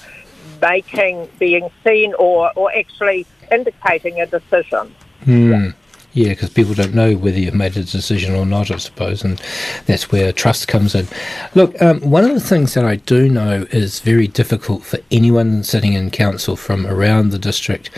making, being seen, or, or actually indicating a decision. Hmm. Yeah, because people don't know whether you've made a decision or not, I suppose, and that's where trust comes in. Look, um, one of the things that I do know is very difficult for anyone sitting in council from around the district.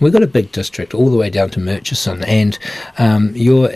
We've got a big district all the way down to Murchison, and um, you're,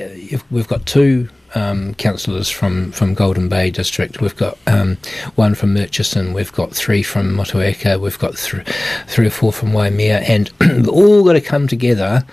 we've got two um, councillors from, from Golden Bay District. We've got um, one from Murchison. We've got three from Motueka. We've got th- three or four from Waimea, and all got to come together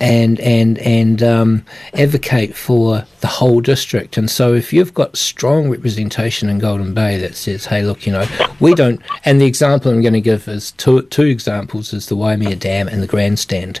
and and and um, advocate for the whole district. And so, if you've got strong representation in Golden Bay that says, "Hey, look, you know, we don't," and the example I'm going to give is two two examples: is the Waimea Dam and the grandstand,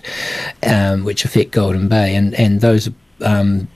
um, which affect Golden Bay, and and those. Um,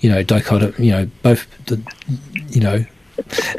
you know, dichotom, you know, both, the, you know,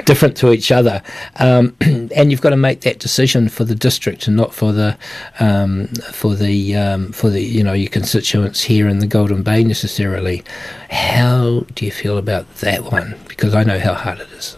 different to each other, um, and you've got to make that decision for the district and not for the um, for the um, for the you know your constituents here in the Golden Bay necessarily. How do you feel about that one? Because I know how hard it is.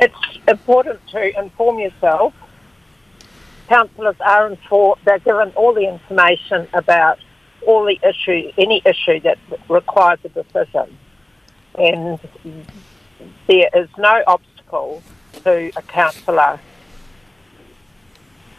It's important to inform yourself. Councillors are informed, they're given all the information about all the issue, any issue that requires a decision. And there is no obstacle to a councillor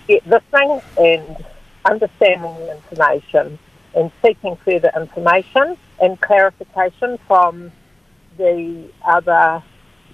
get listening and understanding the information and seeking further information and clarification from the other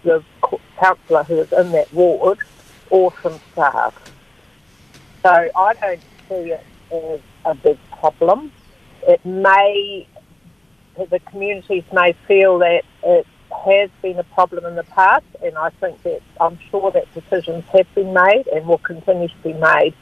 the co- councillor who is in that ward or from staff. So I don't see it as a big problem. It may, the communities may feel that it has been a problem in the past, and I think that I'm sure that decisions have been made and will continue to be made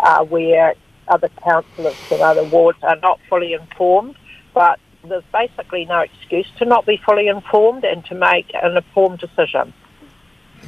uh, where other councillors from other wards are not fully informed. But there's basically no excuse to not be fully informed and to make an informed decision.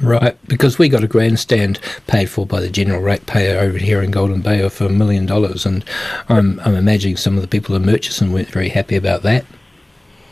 Right, because we got a grandstand paid for by the general ratepayer over here in Golden Bay for a million dollars, and I'm, I'm imagining some of the people in Murchison weren't very happy about that.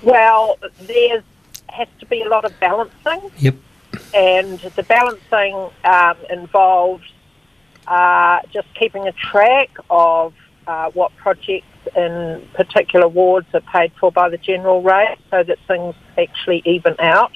Well, there has to be a lot of balancing. Yep. And the balancing um, involves uh, just keeping a track of uh, what projects in particular wards are paid for by the general rate so that things actually even out.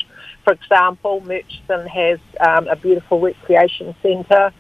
For example, Murchison has um, a beautiful recreation centre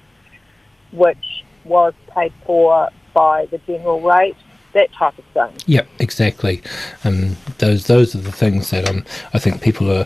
which was paid for by the general rate, that type of thing. Yep, exactly. Um, those those are the things that um, I think people are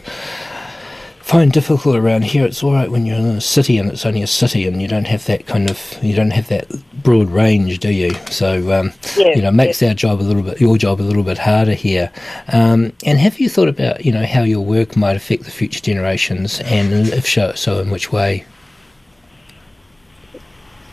find difficult around here. It's all right when you're in a city and it's only a city and you don't have that kind of you don't have that broad range, do you? So um, Yes, you know makes our job a little bit your job a little bit harder here. Um, and have you thought about you know how your work might affect the future generations and if so, so in which way?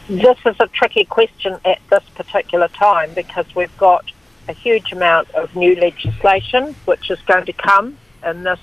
This is a tricky question at this particular time because we've got a huge amount of new legislation which is going to come in this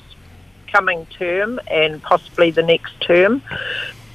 coming term and possibly the next term.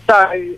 So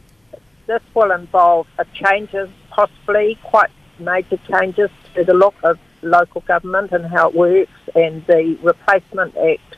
this will involve a changes, possibly quite major changes to the look of local government and how it works and the replacement act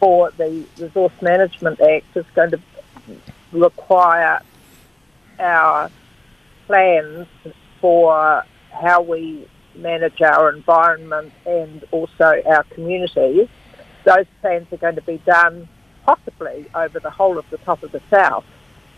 for the Resource Management Act is going to require our plans for how we manage our environment and also our communities. Those plans are going to be done possibly over the whole of the top of the south,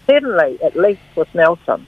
certainly at least with Nelson.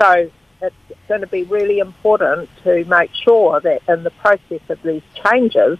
So it's going to be really important to make sure that in the process of these changes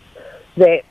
that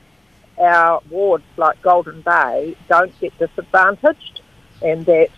our wards like Golden Bay don't get disadvantaged and that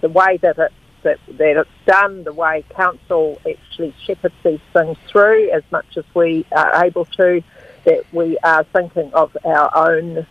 the way that it that, that it's done, the way council actually shepherds these things through as much as we are able to, that we are thinking of our own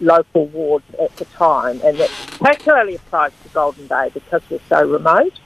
local wards at the time, and that particularly applies to Golden Bay because we're so remote.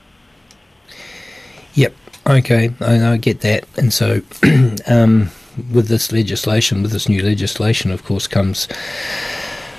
Yep. Okay, I, I get that, and so um, with this legislation, with this new legislation, of course, comes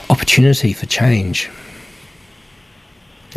opportunity for change.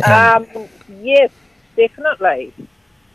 Um, yes, definitely,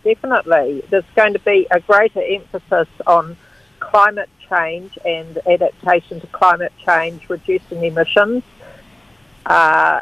definitely. There's going to be a greater emphasis on climate change and adaptation to climate change, reducing emissions, uh,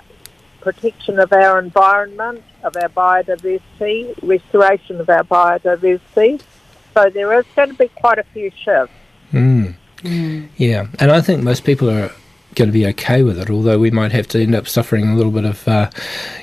protection of our environment, of our biodiversity, restoration of our biodiversity. So there is going to be quite a few shifts. Mm. Yeah, and I think most people are going to be okay with it. Although we might have to end up suffering a little bit of, uh,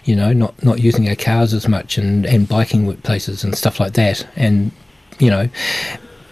you know, not not using our cars as much and and biking places and stuff like that. And you know,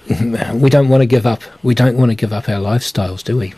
we don't want to give up. We don't want to give up our lifestyles, do we?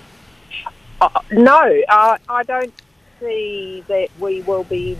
Uh, no, uh, I don't see that we will be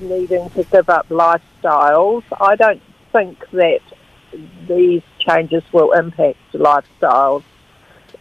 needing to give up lifestyles. I don't think that these changes will impact lifestyles.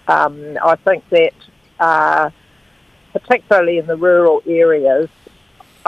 Um, I think that, uh, particularly in the rural areas,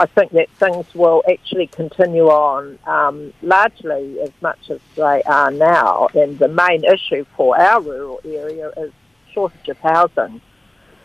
I think that things will actually continue on um, largely as much as they are now. And the main issue for our rural area is shortage of housing.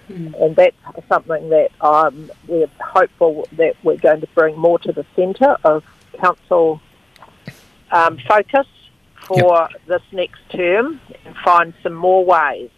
And that's something that um, we're hopeful that we're going to bring more to the centre of council um, focus for this next term and find some more ways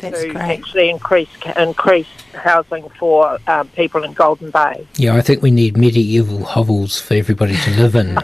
That's to great. actually increase increase housing for um, people in Golden Bay. Yeah, I think we need medieval hovels for everybody to live in.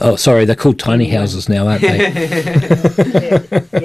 oh, sorry, they're called tiny houses now, aren't they?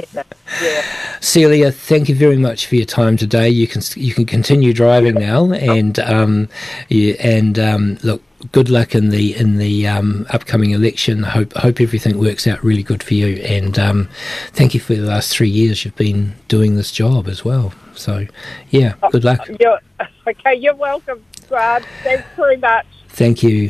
Celia, thank you very much for your time today. You can you can continue driving now, and um, yeah, and um, look, good luck in the in the um, upcoming election. Hope hope everything works out really good for you, and um, thank you for the last three years you've been doing this job as well. So, yeah, good luck. You're, okay, you're welcome, Grant. Thanks very much. Thank you.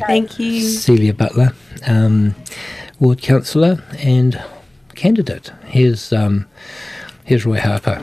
Thank you. Celia Butler, um, ward councillor and candidate. Here's um, here's Roy Harper.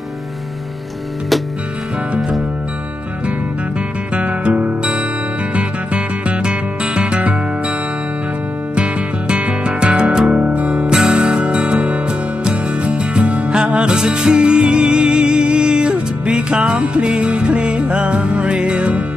How does it feel to be completely unreal?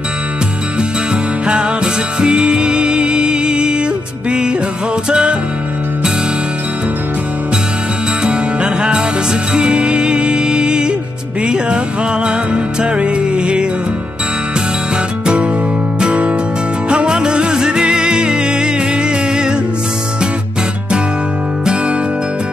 How does it feel to be a voter? And how does it feel to be a voluntary heel? I wonder whose it is.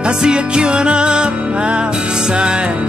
I see you queuing up outside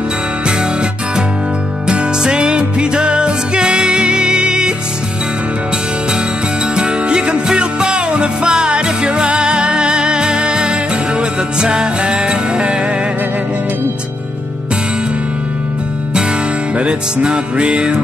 tide. But it's not real.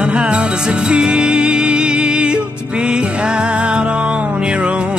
And how does it feel to be out on your own?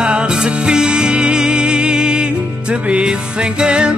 How does it feel to be thinking?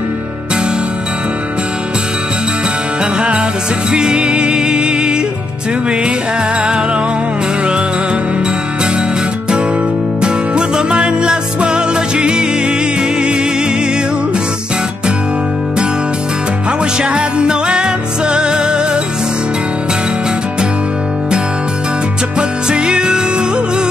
And how does it feel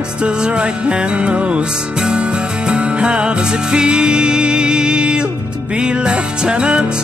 master's right hand nose? How does it feel to be lieutenant?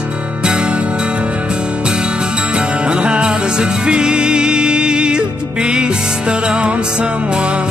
And how does it feel to be stood on someone's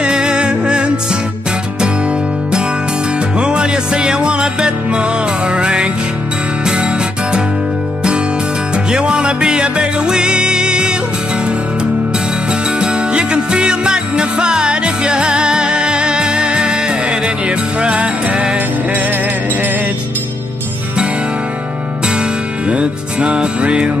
not real.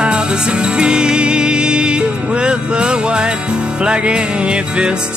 How does it feel with the white flag in your fist?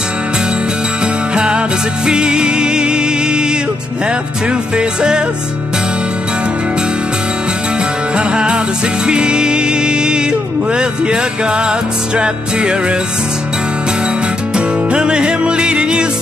How does it feel to have two faces? And how does it feel with your guard strapped to your wrist?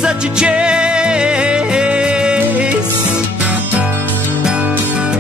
Such a chase.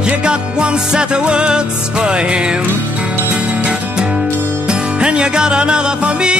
You got one set of words for him, and you got another for me.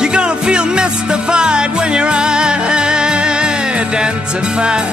You're gonna feel mystified when you're identified.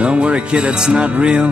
Don't worry, kid, it's not real.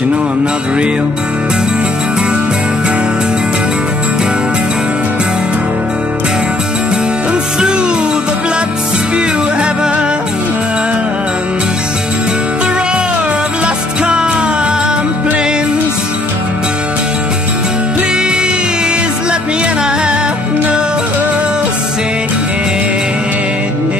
You know I'm not real.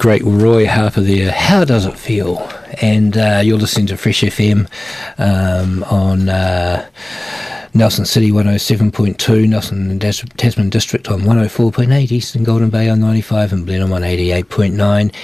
Great Roy Harper there. How does it feel? And uh, you're listening to Fresh FM um, on uh, Nelson City 107.2, Nelson and Tas- Tasman District on 104.8, Eastern Golden Bay on 95, and Blenheim on 88.9.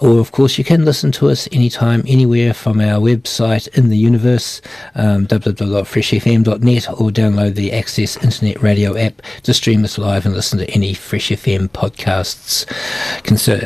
Or, of course, you can listen to us anytime, anywhere from our website in the universe, um, www.freshfm.net, or download the Access Internet Radio app to stream us live and listen to any Fresh FM podcasts,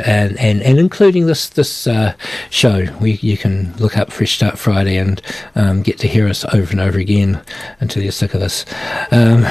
and, and, and including this this uh, show. We, you can look up Fresh Start Friday and um, get to hear us over and over again until you're sick of this. Um,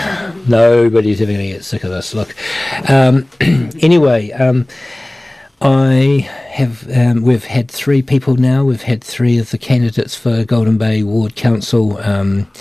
nobody's ever going to get sick of this. Look, um, anyway. Um, I have. Um, we've had three people now. We've had three of the candidates for Golden Bay Ward Council: um,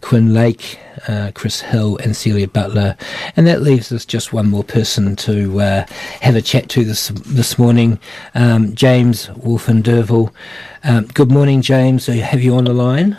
Quinn Lake, uh, Chris Hill, and Celia Butler. And that leaves us just one more person to uh, have a chat to this this morning, um, James Wolfen Derville. Um, good morning, James. Have you on the line?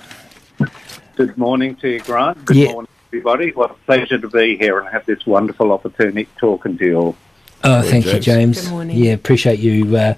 Good morning to you, Grant. Good Yeah. morning, everybody. What a pleasure to be here and have this wonderful opportunity talking to you all. Oh, thank you, James. Good morning. Yeah, appreciate you uh,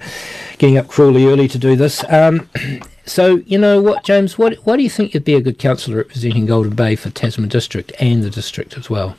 getting up cruelly early to do this. Um, so, you know what, James? What why do you think you'd be a good councillor representing Golden Bay for Tasman District and the district as well?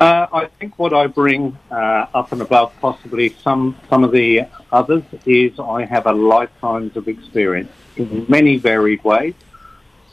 Uh, I think what I bring uh, up and above possibly some some of the others is I have a lifetimes of experience in many varied ways.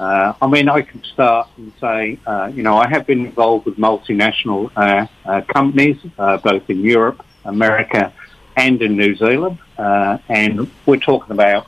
Uh, I mean, I can start and say, uh, you know, I have been involved with multinational uh, uh, companies, uh, both in Europe, America, and in New Zealand, uh, and we're talking about,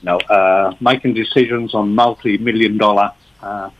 you know, uh, making decisions on multi-million dollar uh,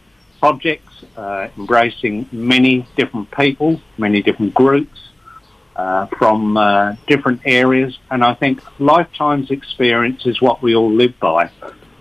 projects, uh, embracing many different people, many different groups uh, from different areas, and I think lifetime's experience is what we all live by.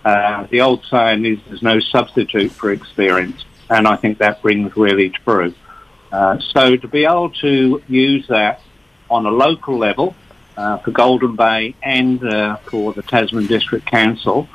Uh, the old saying is there's no substitute for experience, and I think that rings really true. Uh, so to be able to use that on a local level uh, for Golden Bay and uh, for the Tasman District Council,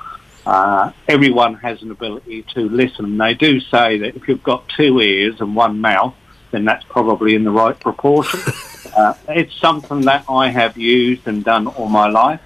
uh, everyone has an ability to listen. They do say that if you've got two ears and one mouth, then that's probably in the right proportion. uh, it's something that I have used and done all my life.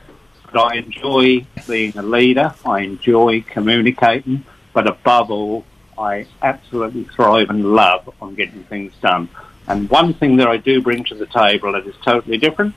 But I enjoy being a leader. I enjoy communicating. But above all, I absolutely thrive and love on getting things done. And one thing that I do bring to the table that is totally different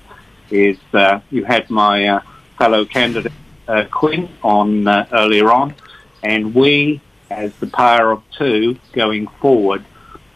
is uh, you had my uh, fellow candidate uh, Quinn on uh, earlier on, and we, as the power of two going forward,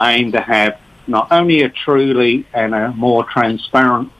aim to have not only a truly and a more transparent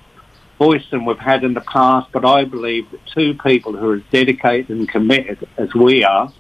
voice than we've had in the past, but I believe that two people who are as dedicated and committed as we are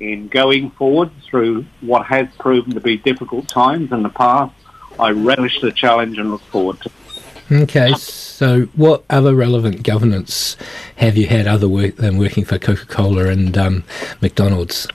in going forward through what has proven to be difficult times in the past, I relish the challenge and look forward to it. Okay, so what other relevant governance have you had other work than working for Coca Cola and um, McDonald's?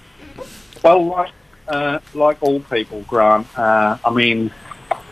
Well, like, uh, like all people, Grant, uh, I mean,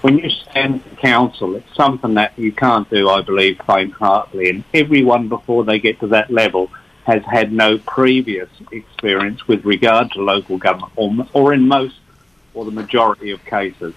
when you stand for council, it's something that you can't do, I believe, faint-heartedly. And everyone before they get to that level has had no previous experience with regard to local government, or, or in most or the majority of cases.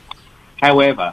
However,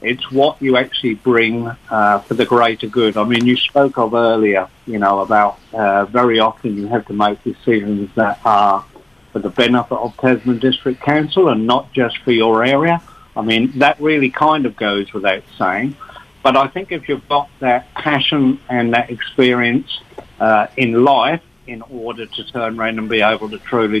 it's what you actually bring uh, for the greater good. I mean, you spoke of earlier, you know, about uh, very often you have to make decisions that are for the benefit of Tasman District Council and not just for your area. I mean, that really kind of goes without saying. But I think if you've got that passion and that experience uh, in life in order to turn around and be able to truly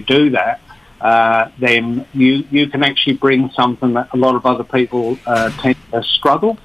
do that, uh, then you you can actually bring something that a lot of other people uh, tend to struggle,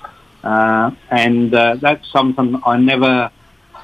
uh, and uh, that's something I never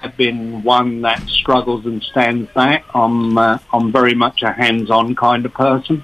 have been one that struggles and stands back. I'm uh, I'm very much a hands-on kind of person,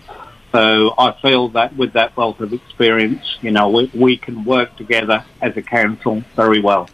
so I feel that with that wealth of experience, you know, we, we can work together as a council very well.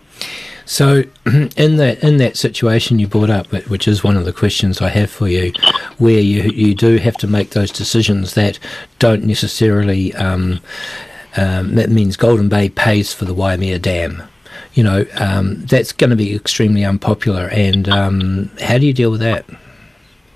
So, in that in that situation you brought up, which is one of the questions I have for you, where you you do have to make those decisions that don't necessarily. Um, um, that means Golden Bay pays for the Waimea Dam. You know, um, that's going to be extremely unpopular. And um, how do you deal with that?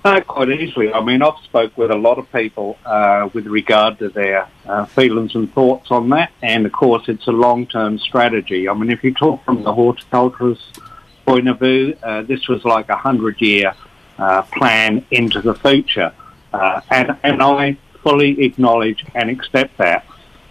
Uh, quite easily. I mean, I've spoke with a lot of people uh, with regard to their uh, feelings and thoughts on that, and of course, it's a long-term strategy. I mean, if you talk from the horticulturist point of view, uh, this was like a hundred-year uh, plan into the future, uh, and and I fully acknowledge and accept that.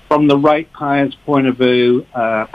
From the ratepayers' point of view,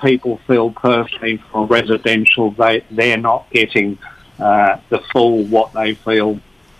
people feel personally for residential they they're not getting the full what they feel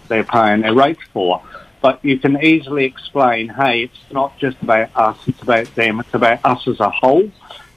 they're paying their rates for. But you can easily explain, hey, it's not just about us, it's about them, it's about us as a whole.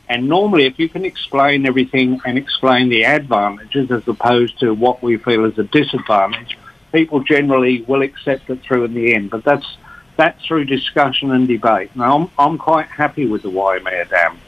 And normally, if you can explain everything and explain the advantages as opposed to what we feel is a disadvantage, people generally will accept it through in the end. But that's that's through discussion and debate. Now, I'm, I'm quite happy with the Waimea Dam.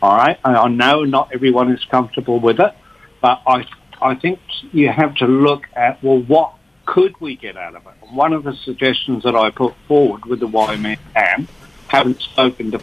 All right, I, I know not everyone is comfortable with it, but I I think you have to look at well, what could we get out of it? One of the suggestions that I put forward with the Waimea Dam, having spoken to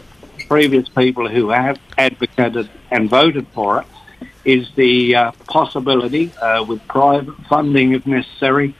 previous people who have advocated and voted for it, is the uh, possibility uh, with private funding if necessary,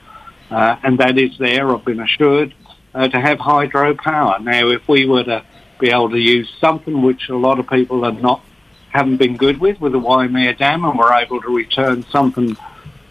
uh, and that is there, I've been assured, uh, to have hydropower. Now, if we were to be able to use something which a lot of people have not haven't been good with, with the Waimea Dam, and we're able to return something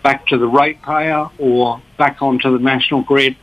back to the ratepayer or back onto the national grid,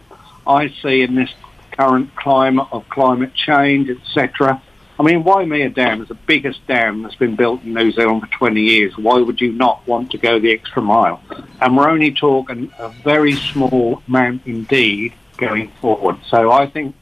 I see in this current climate of climate change, etc., I mean, Waimea Dam is the biggest dam that's been built in New Zealand for 20 years. Why would you not want to go the extra mile? And we're only talking a very small amount indeed going forward. So I think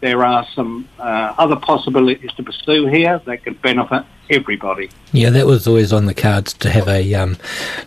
there are some uh, other possibilities to pursue here that could benefit everybody. Yeah, that was always on the cards to have a um,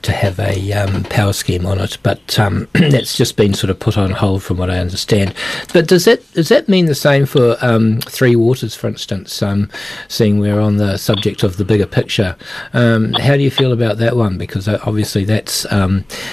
to have a um, power scheme on it, but um, that's just been sort of put on hold, from what I understand. But does that does that mean the same for um, Three Waters, for instance? Um, seeing we're on the subject of the bigger picture, um, how do you feel about that one? Because uh, obviously that's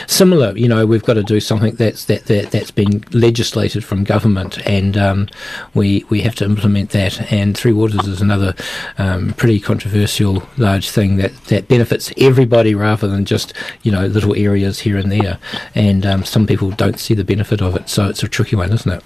similar. You know, we've got to do something that's that, that that's been legislated from government, and we we have to implement that. And Three Waters is another pretty controversial large thing that, that benefits everybody rather than just you know little areas here and there. And um, some people don't see the benefit of it, so it's a tricky one, isn't it?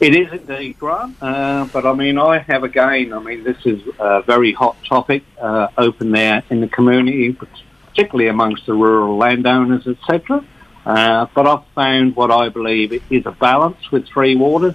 It is indeed, Grant. Uh, but I mean, I have again, I mean, this is a very hot topic uh, open there in the community, particularly amongst the rural landowners, etc. Uh, but I've found what I believe is a balance with Three Waters.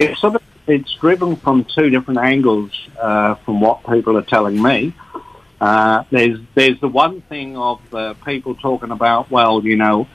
It's sort of it's driven from two different angles uh, from what people are telling me. Uh, there's there's the one thing of uh, people talking about, well, you know,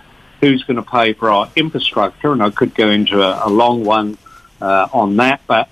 who's going to pay for our infrastructure, and I could go into a, a long one uh, on that, but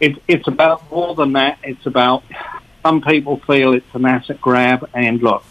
it, it's about more than that. It's about some people feel it's an asset grab, and look,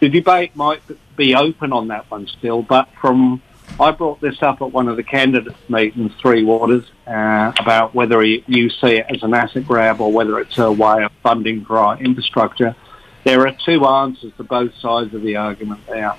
the debate might be open on that one still, but from I brought this up at one of the candidates' meetings, Three Waters, uh, about whether you see it as an asset grab or whether it's a way of funding for our infrastructure. There are two answers to both sides of the argument there.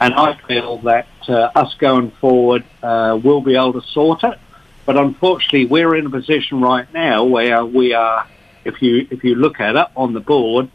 And I feel that uh, us going forward uh, will be able to sort it. But unfortunately, we're in a position right now where we are, if you if you look at it on the board,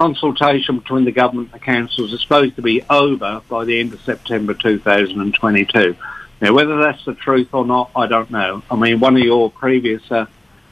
consultation between the government and the councils is supposed to be over by the end of September 2022. Now, whether that's the truth or not, I don't know. I mean, one of your previous uh,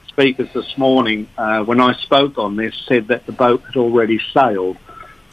speakers this morning, uh, when I spoke on this, said that the boat had already sailed.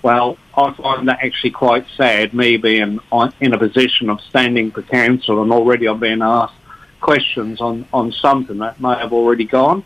Well, I find that actually quite sad, me being in a position of standing for council and already I've been asked questions on, on something that may have already gone.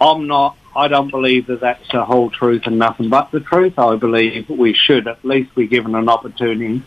I'm not I don't believe that that's the whole truth and nothing but the truth. I believe we should at least be given an opportunity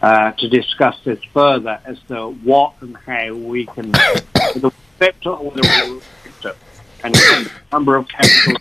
uh, to discuss this further as to what and how we can accept or reject it. And a number of councils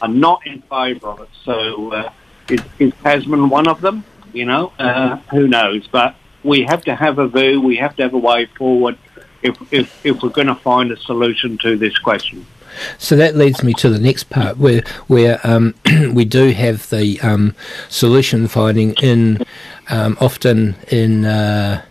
are not in favour of it. So uh, is, is Tasman one of them? You know, uh, who knows? But we have to have a view. We have to have a way forward if if, if we're going to find a solution to this question. So that leads me to the next part, where where um, we do have the um, solution finding in um, often in uh,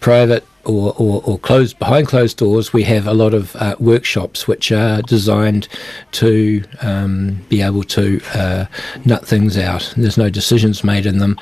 private or, or, or closed behind closed doors. We have a lot of uh, workshops which are designed to um, be able to uh, nut things out. There's no decisions made in them.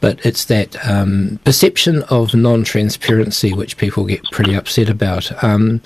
But it's that um, perception of non-transparency which people get pretty upset about. Um,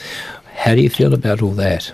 how do you feel about all that?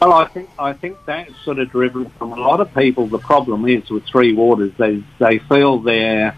Well, I think I think that's sort of driven from a lot of people. The problem is with Three Waters, they they feel they're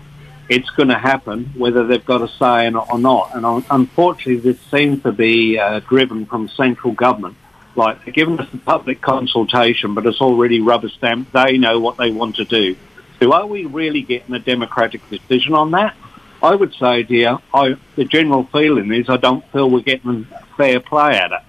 it's going to happen whether they've got a say or not. And un- unfortunately, this seems to be uh, driven from central government. Like they're giving us the public consultation, but it's already rubber stamped. They know what they want to do. So are we really getting a democratic decision on that? I would say, dear, I, the general feeling is I don't feel we're getting fair play at it.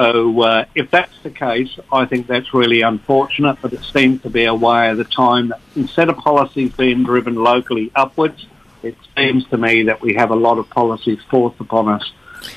So uh, if that's the case, I think that's really unfortunate, but it seems to be a way of the time that instead of policies being driven locally upwards, it seems to me that we have a lot of policies forced upon us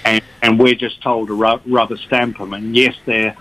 and, and we're just told to ru- rubber stamp them. And yes, they're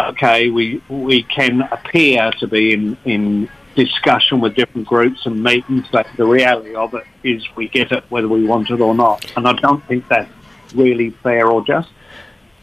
okay, we, we can appear to be in, in discussion with different groups and meetings, but the reality of it is we get it whether we want it or not. And I don't think that's really fair or just.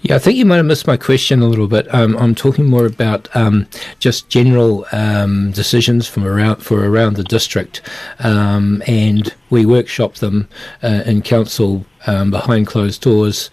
Yeah, I think you might have missed my question a little bit. Um, I'm talking more about um, just general um, decisions from around for around the district, um, and we workshop them uh, in council um, behind closed doors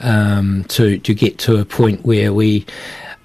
um, to to get to a point where we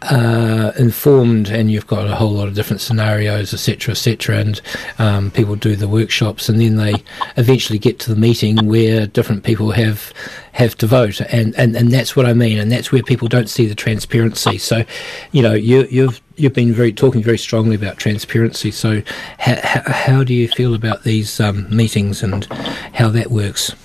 uh, informed, and you've got a whole lot of different scenarios, etc., etc., and um, people do the workshops, and then they eventually get to the meeting where different people have have to vote, and, and, and that's what I mean, and that's where people don't see the transparency. So, you know, you, you've you've been very talking very strongly about transparency. So, how, how do you feel about these um, meetings and how that works?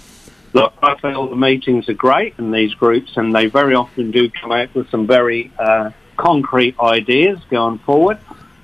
Look, I feel the meetings are great in these groups, and they very often do come out with some very uh, concrete ideas going forward.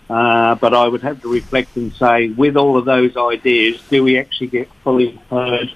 Uh, but I would have to reflect and say, with all of those ideas, do we actually get fully heard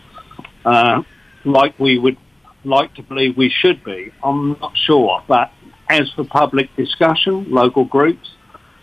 uh, like we would like to believe we should be? I'm not sure. But as for public discussion, local groups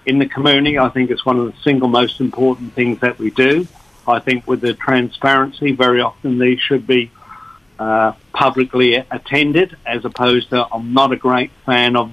in the community, I think it's one of the single most important things that we do. I think with the transparency, very often these should be uh, publicly attended as opposed to I'm not a great fan of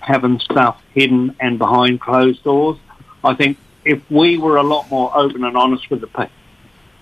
having stuff hidden and behind closed doors. I think if we were a lot more open and honest with the pe-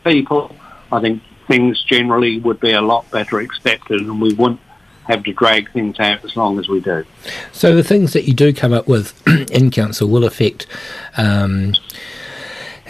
people, I think things generally would be a lot better accepted and we wouldn't have to drag things out as long as we do. So the things that you do come up with in council will affect um,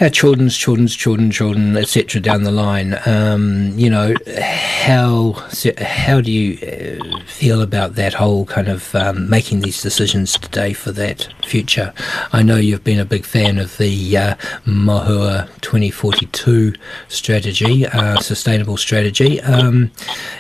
our children's children's children, children, etc. Down the line, um, you know, how how do you uh, feel about that whole kind of um, making these decisions today for that future? I know you've been a big fan of the uh, Mohua 2042 strategy, uh, sustainable strategy, um,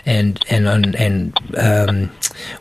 and and and um,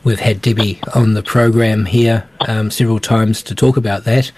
we've had Debbie on the program here um, several times to talk about that.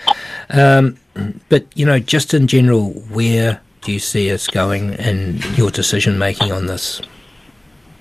But you know, just in general, where do you see us going in your decision making on this?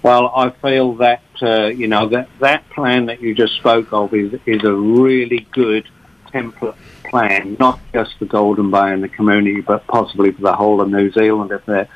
Well, I feel that uh, you know that that plan that you just spoke of is is a really good template plan, not just for Golden Bay and the community, but possibly for the whole of New Zealand. If they're,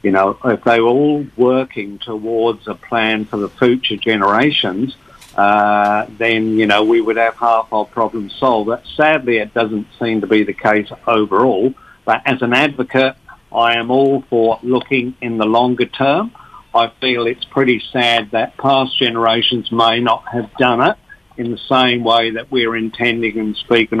you know, if they were all working towards a plan for the future generations, uh, then you know we would have half our problems solved. But sadly, it doesn't seem to be the case overall. But as an advocate, I am all for looking in the longer term. I feel it's pretty sad that past generations may not have done it in the same way that we're intending and speaking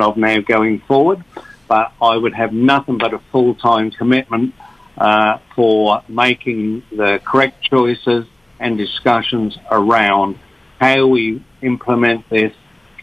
of now going forward. But I would have nothing but a full-time commitment uh, for making the correct choices and discussions around how we implement this,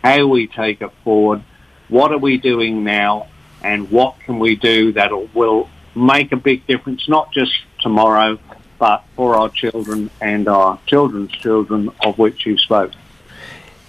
how we take it forward, what are we doing now, and what can we do that will make a big difference, not just tomorrow, but for our children and our children's children, of which you spoke.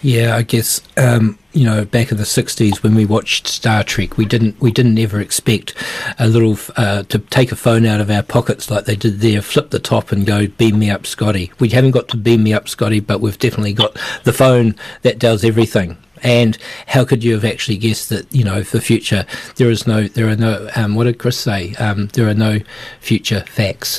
Yeah, I guess um, you know back in the '60s when we watched Star Trek, we didn't we didn't ever expect a little uh, to take a phone out of our pockets like they did there, flip the top and go beam me up, Scotty. We haven't got to beam me up, Scotty, but we've definitely got the phone that does everything. And how could you have actually guessed that you know for future there is no there are no um, what did Chris say um, there are no future facts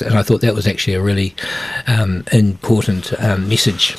and I thought that was actually a really um, important um, message.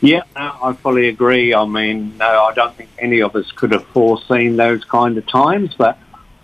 Yeah, I fully agree. I mean, no, I don't think any of us could have foreseen those kind of times, but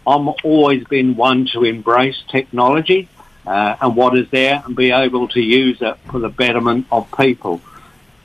I'm always been one to embrace technology uh, and what is there and be able to use it for the betterment of people.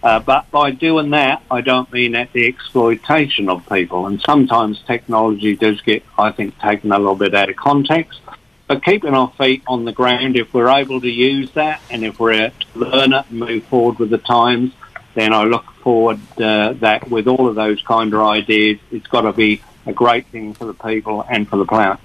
Uh, but by doing that, I don't mean at the exploitation of people. And sometimes technology does get, I think, taken a little bit out of context. But keeping our feet on the ground, if we're able to use that and if we're to learn it and move forward with the times, then I look forward uh, that with all of those kind of ideas, it's got to be a great thing for the people and for the planet.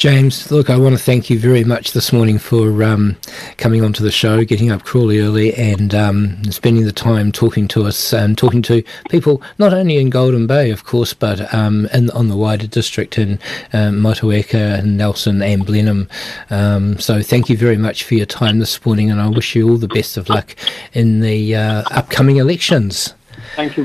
James, look, I want to thank you very much this morning for um, coming onto the show, getting up cruelly early, and um, spending the time talking to us and talking to people not only in Golden Bay, of course, but um, in, on the wider district in um, Motueka, and Nelson, and Blenheim. Um, so, thank you very much for your time this morning, and I wish you all the best of luck in the uh, upcoming elections. Thank you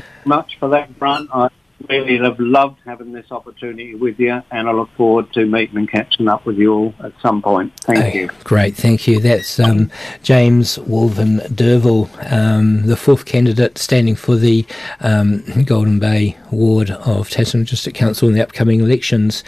very much for that, Grant. I really have loved having this opportunity with you, and I look forward to meeting and catching up with you all at some point. Thank Okay, you. Great, thank you. That's um, James Wolven Derville, um, the fourth candidate standing for the um, Golden Bay ward of Tasman District Council in the upcoming elections.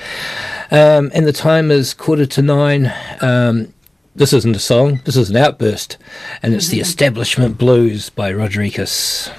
Um, and the time is quarter to nine. Um, this isn't a song, this is an outburst, and it's the Establishment Blues by Rodriguez.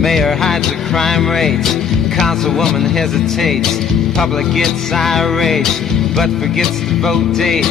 Mayor hides the crime rates. Councilwoman hesitates. Public gets irate, but forgets the vote date.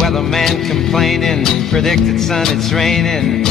Weatherman complaining. Predicted sun, it's raining.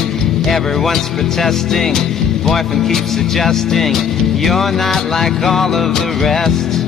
Everyone's protesting. Boyfriend keeps adjusting. You're not like all of the rest.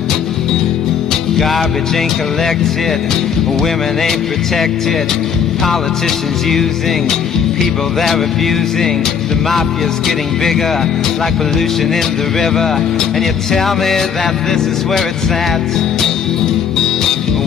Garbage ain't collected, women ain't protected, politicians using people they're abusing. The mafia's getting bigger, like pollution in the river. And you tell me that this is where it's at.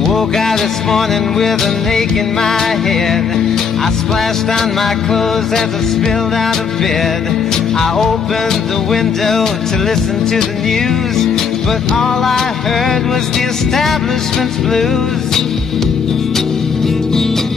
Woke out this morning with an ache in my head. I splashed on my clothes as I spilled out of bed. I opened the window to listen to the news, but all I heard was the establishment's blues.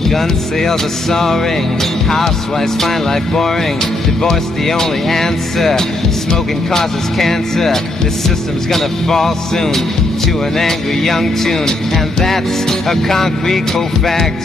Gun sales are soaring, housewives find life boring, divorce the only answer. Smoking causes cancer. This system's gonna fall soon to an angry young tune, and that's a concrete cold fact.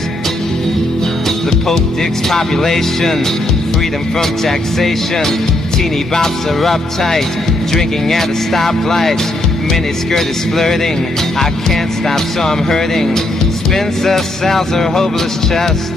The Pope digs population, freedom from taxation. Teeny bops are uptight, drinking at a stoplight. Miniskirt is flirting, I can't stop so I'm hurting. Spencer sells her hopeless chest.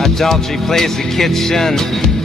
Adultery plays the kitchen,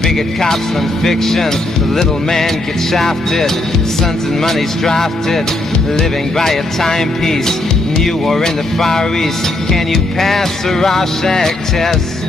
bigot cops than fiction. The little man gets shafted, sons and money's drafted. Living by a timepiece, new or in the Far East. Can you pass the Rorschach test?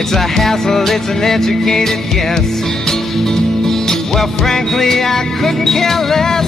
It's a hassle, it's an educated guess. Well, frankly, I couldn't care less.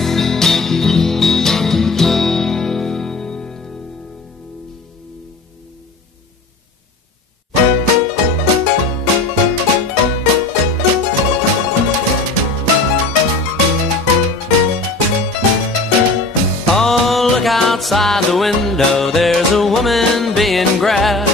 Oh, look outside the window, there's a woman being grabbed.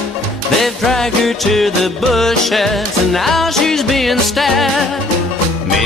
They've dragged her to the bushes, and now she's being stabbed.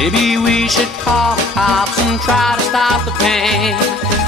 Maybe we should call the cops and try to stop the pain.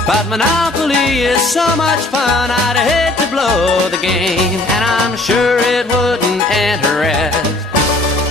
But Monopoly is so much fun, I'd hate to blow the game. And I'm sure it wouldn't interest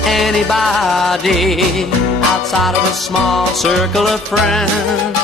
anybody outside of a small circle of friends.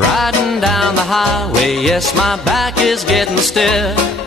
Riding down the highway, yes, my back is getting stiff.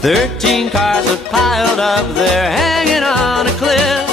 Thirteen cars are piled up there, hanging on a cliff.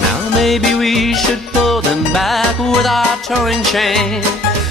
Now maybe we should pull them back with our towing chain.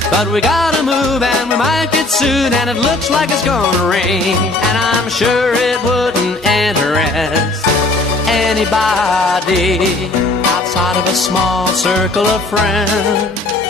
But we gotta move and we might get sued, and it looks like it's gonna rain. And I'm sure it wouldn't interest anybody outside of a small circle of friends.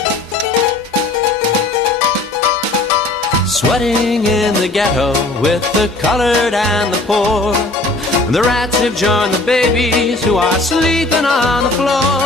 Sweating in the ghetto with the colored and the poor. The rats have joined the babies who are sleeping on the floor.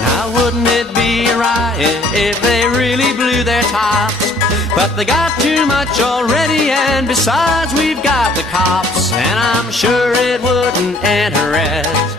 Now wouldn't it be a riot if they really blew their tops? But they got too much already, and besides, we've got the cops. And I'm sure it wouldn't interest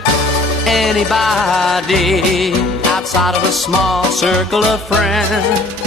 anybody outside of a small circle of friends.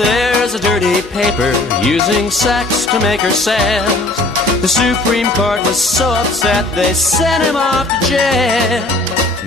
There's a dirty paper using sex to make her sales. The Supreme Court was so upset they sent him off to jail.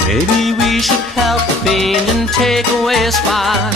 Maybe we should help the fiend and take away his fine.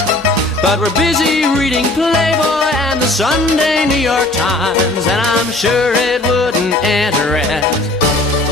But we're busy reading Playboy and the Sunday New York Times, and I'm sure it wouldn't interest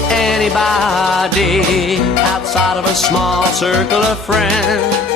anybody outside of a small circle of friends.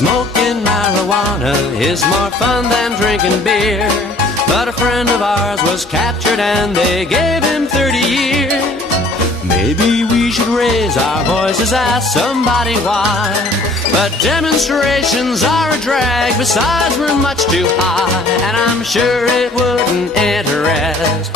Smoking marijuana is more fun than drinking beer. But a friend of ours was captured and they gave him 30 years. Maybe we should raise our voices, ask somebody why. But demonstrations are a drag, besides, we're much too high. And I'm sure it wouldn't interest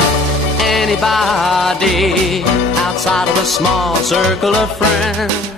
anybody outside of a small circle of friends.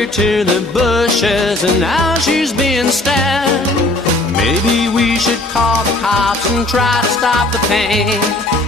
Her to the bushes and now she's being stabbed. Maybe we should call the cops and try to stop the pain.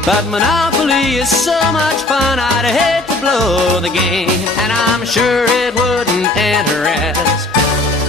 But Monopoly is so much fun, I'd hate to blow the game. And I'm sure it wouldn't interest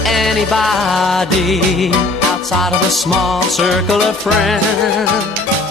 anybody outside of a small circle of friends.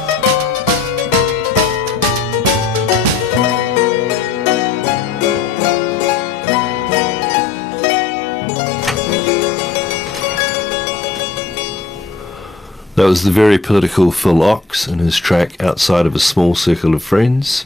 That was the very political Phil Ochs and his track Outside of a Small Circle of Friends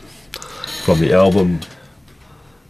from the album.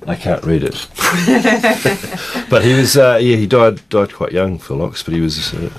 I can't read it. but he was, uh, yeah, he died died quite young, Phil Ochs, but he was uh,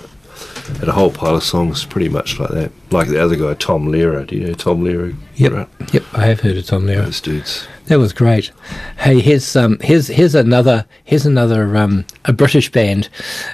had a whole pile of songs pretty much like that. Like the other guy, Tom Lehrer. Do you know Tom Lehrer? Yep, yep, I have heard of Tom Lehrer. Those dudes. That was great. Hey, here's um, here's here's another here's another um, a British band,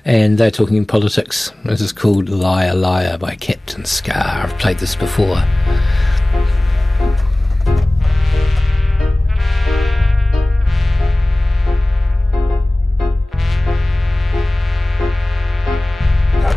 and they're talking politics. This is called "Liar Liar" by Captain Ska. I've played this before.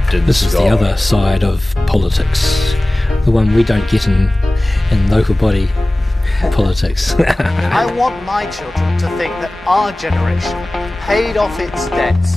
This is the other side of politics, the one we don't get in in local body politics. I want my children to think that our generation paid off its debts,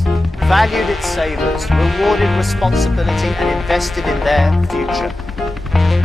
valued its savers, rewarded responsibility, and invested in their future.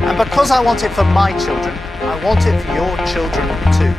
And because I want it for my children, I want it for your children too.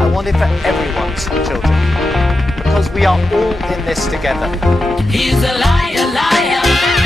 I want it for everyone's children. Because we are all in this together. He's a liar, liar.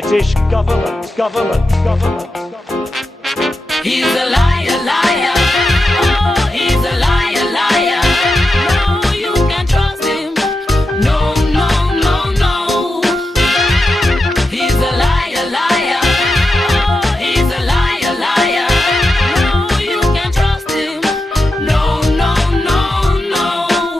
British government, government, government.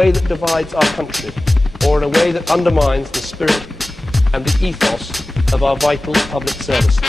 Way that divides our country, or in a way that undermines the spirit and the ethos of our vital public services.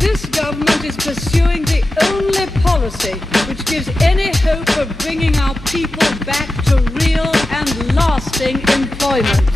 This government is pursuing the only policy which gives any hope of bringing our people back to real and lasting employment.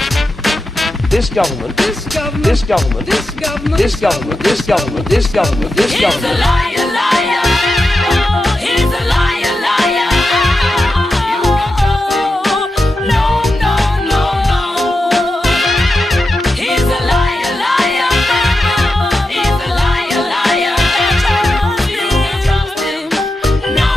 This government, This government, this government, this government, this government, this government, this government, this government.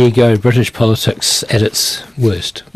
There you go, British politics at its worst.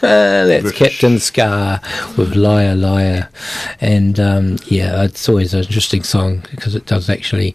That's Captain Ska with Liar Liar. And um, yeah, it's always an interesting song because it does actually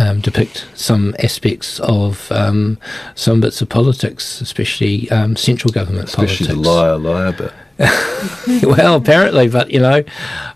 um, depict some aspects of um, some bits of politics, especially um, central government Especially politics. the liar, liar bit. well, apparently, but you know,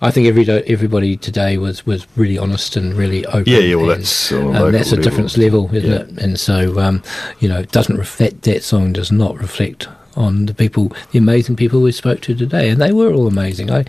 I think every everybody today was, was really honest and really open. Yeah, yeah, well, and, that's and that's a level. difference level, isn't Yeah. it? And so, um, you know, it doesn't reflect that song does not reflect on the people, the amazing people we spoke to today, and they were all amazing. I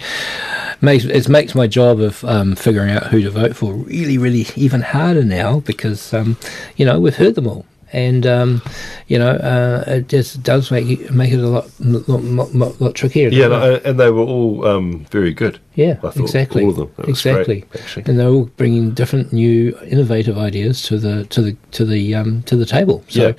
makes it makes my job of um, figuring out who to vote for really, really even harder now because um, you know we've heard them all. And um, you know, uh, it just does make it, make it a lot, lot, lot, lot, trickier. Yeah, no, and they were all um, very good. Yeah, I thought exactly. All of them. That exactly. Great, actually. And they're all bringing different, new, innovative ideas to the to the to the um, to the table. So, Yeah.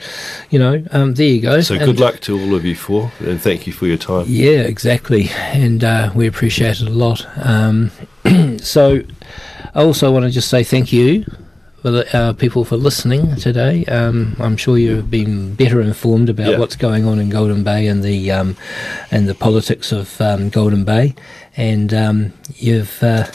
you know, um, there you go. So And- good luck to all of you four, and thank you for your time. Yeah, exactly, and uh, we appreciate it a lot. Um, so, I also want to just say thank you for the, uh, people for listening today. Um, I'm sure you've been better informed about Yeah. what's going on in Golden Bay and the um, and the politics of um, Golden Bay, and um, you've uh,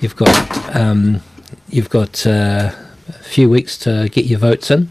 you've got um, you've got. Uh, a few weeks to get your votes in,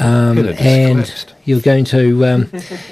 um, and you're going to um,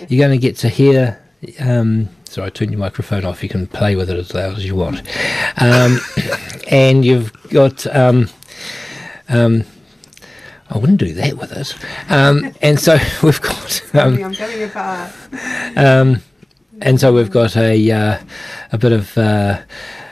you're going to get to hear. Um, sorry, I turned your microphone off. You can play with it as loud as you want, um, and you've got. Um, um, I wouldn't do that with it. Um, and so we've got. Um, I'm going apart. um, and so we've got a uh, a bit of uh,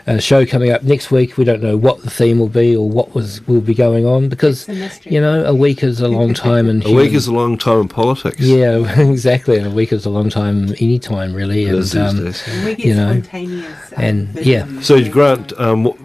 a show coming up next week. We don't know what the theme will be or what was will be going on because you know a week is a long time in A week is a long time in politics. yeah exactly and a week is a long time any time really It and is these um, days. And we get you know spontaneous. um, and yeah So, Grant, um, what,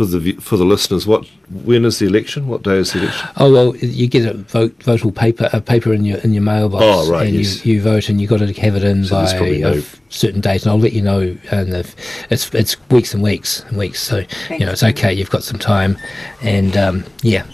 for the for the listeners, what when is the election? What day is the election? Oh well, you get a vote votal paper a paper in your in your mailbox. Oh, right, And yes. you, you vote, and you have got to have it in So by a no- certain date, and I'll let you know. And if it's it's weeks and weeks and weeks, so Thank you know it's okay. You've got some time, and um, yeah.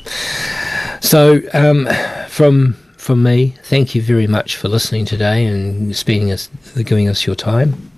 So um, from from me, thank you very much for listening today and spending us giving us your time.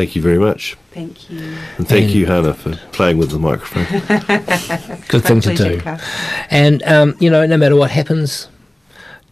Thank you very much, Thank you. and thank And- you, Hannah, for playing with the microphone. Good thing to do. Cuff. And um, you know, no matter what happens,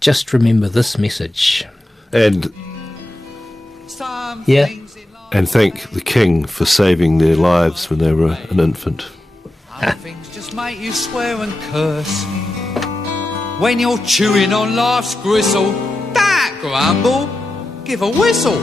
just remember this message. and Yeah. and thank the king for saving their lives when they were an infant. Things just make you swear and curse. When you're chewing on life's gristle, that grumble, give a whistle.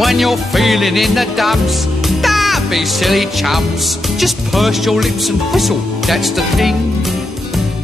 When you're feeling in the dumps, don't be silly chumps. Just purse your lips and whistle, that's the thing.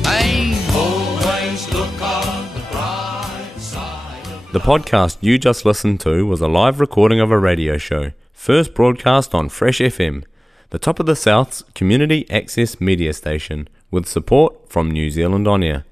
Hey, always look on the bright side. The podcast you just listened to was a live recording of a radio show, first broadcast on Fresh FM, the top of the South's community access media station, with support from New Zealand On Air.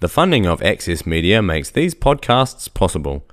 The funding of Access Media makes these podcasts possible.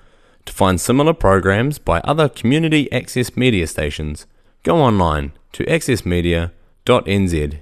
To find similar programs by other community access media stations, go online to accessmedia.nz.